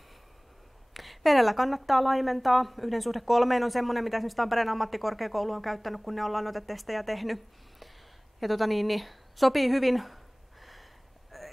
Vedellä kannattaa laimentaa. Yhden suhde kolmeen on semmoinen, mitä esimerkiksi Tampereen ammattikorkeakoulu on käyttänyt, kun ne on lannotetestejä tehnyt. Ja tota niin, niin sopii hyvin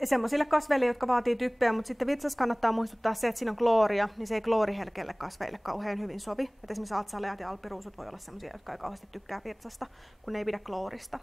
semmoisille kasveille, jotka vaatii typpeä, mutta sitten vitsas kannattaa muistuttaa se, että siinä on klooria, niin se ei klooriherkelle kasveille kauhean hyvin sovi. Et esimerkiksi atsaleat ja alpiruusut voi olla semmoisia, jotka ei kauheasti tykkää vitsasta, kun ne ei pidä kloorista.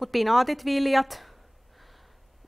Mutta pinaatit, viljat,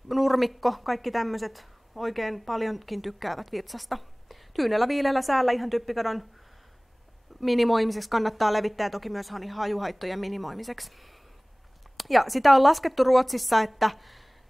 nurmikko, kaikki tämmöiset oikein paljonkin tykkäävät vitsasta. Tyynellä viileällä säällä ihan typpikadon minimoimiseksi kannattaa levittää ja toki myös hajuhaittojen minimoimiseksi. Ja sitä on laskettu Ruotsissa, että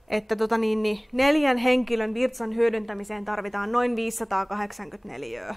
että tota niin, niin neljän henkilön virtsan hyödyntämiseen tarvitaan noin 584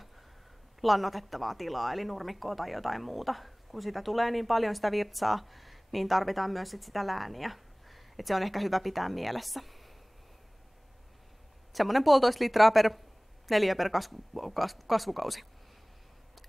lannotettavaa tilaa, eli nurmikkoa tai jotain muuta. Kun sitä tulee niin paljon sitä virtsaa, niin tarvitaan myös sit sitä lääniä. Et se on ehkä hyvä pitää mielessä. Semmoinen puolitoista litraa per neljä per kasvu, kasvukausi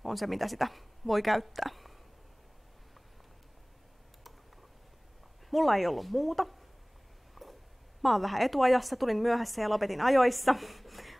on se, mitä sitä voi käyttää. Mulla ei ollut muuta. Mä oon vähän etuajassa, tulin myöhässä ja lopetin ajoissa.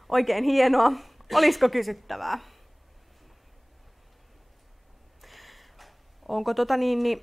Oikein hienoa. Olisiko kysyttävää? Onko tota niin, niin,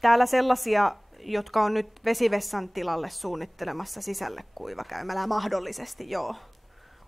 täällä sellaisia, jotka on nyt vesivessan tilalle suunnittelemassa sisälle kuivakäymälää mahdollisesti, joo.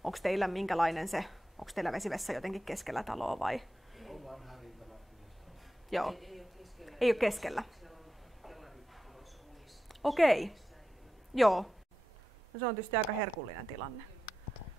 Onko teillä minkälainen se, onko teillä vesivessa jotenkin keskellä taloa vai? Joo. Ei ole keskellä. Okei. Okay. Joo, No se on tietysti aika herkullinen tilanne,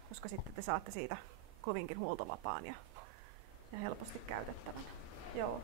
koska sitten te saatte siitä kovinkin huoltovapaan ja, ja helposti käytettävän. Joo.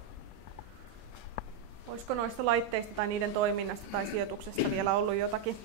Olisiko noista laitteista tai niiden toiminnasta tai sijoituksesta vielä ollut jotakin?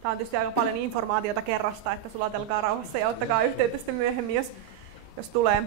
Tämä on tietysti aika paljon informaatiota kerrasta, että sulatelkaa rauhassa ja ottakaa yhteyttä sitten myöhemmin, jos, jos tulee.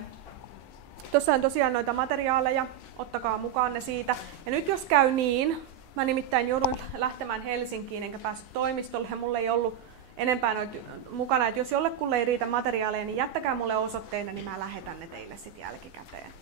Tuossa on tosiaan noita materiaaleja, ottakaa mukaan ne siitä. Ja nyt jos käy niin, Mä nimittäin joudun lähtemään Helsinkiin enkä päässyt toimistolle ja mulle ei ollut enempää noita mukana. Että jos jollekulle ei riitä materiaaleja, niin jättäkää mulle osoitteena, niin mä lähetän ne teille sitten jälkikäteen.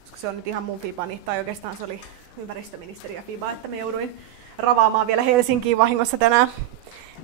Koska se on nyt ihan mun fibani, tai oikeastaan se oli ympäristöministeriö fiba, että me jouduin ravaamaan vielä Helsinkiin vahingossa tänään.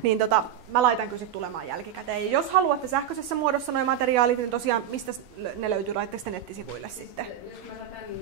Niin tota, mä laitan kyllä tulemaan jälkikäteen. Ja jos haluatte sähköisessä muodossa nuo materiaalit, niin tosiaan mistä ne löytyy, laitteko nettisivuille sitten?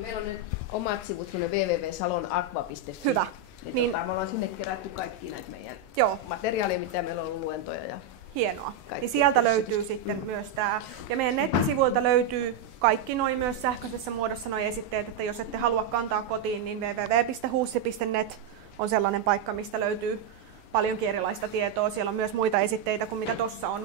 Meillä on nyt omat sivut, www.salonaqua.fi. Hyvä. Niin, niin, tota, me ollaan sinne kerätty kaikki näitä meidän Joo. materiaaleja, mitä meillä on ollut luentoja. Ja Hienoa. Niin sieltä löytyy sitten mm. myös tämä. Ja meidän nettisivuilta löytyy kaikki noin myös sähköisessä muodossa noin esitteet, että jos ette halua kantaa kotiin, niin www.huussi.net on sellainen paikka, mistä löytyy paljonkin erilaista tietoa. Siellä on myös muita esitteitä kuin mitä tuossa on,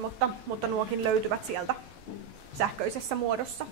mutta, mutta nuokin löytyvät sieltä sähköisessä muodossa.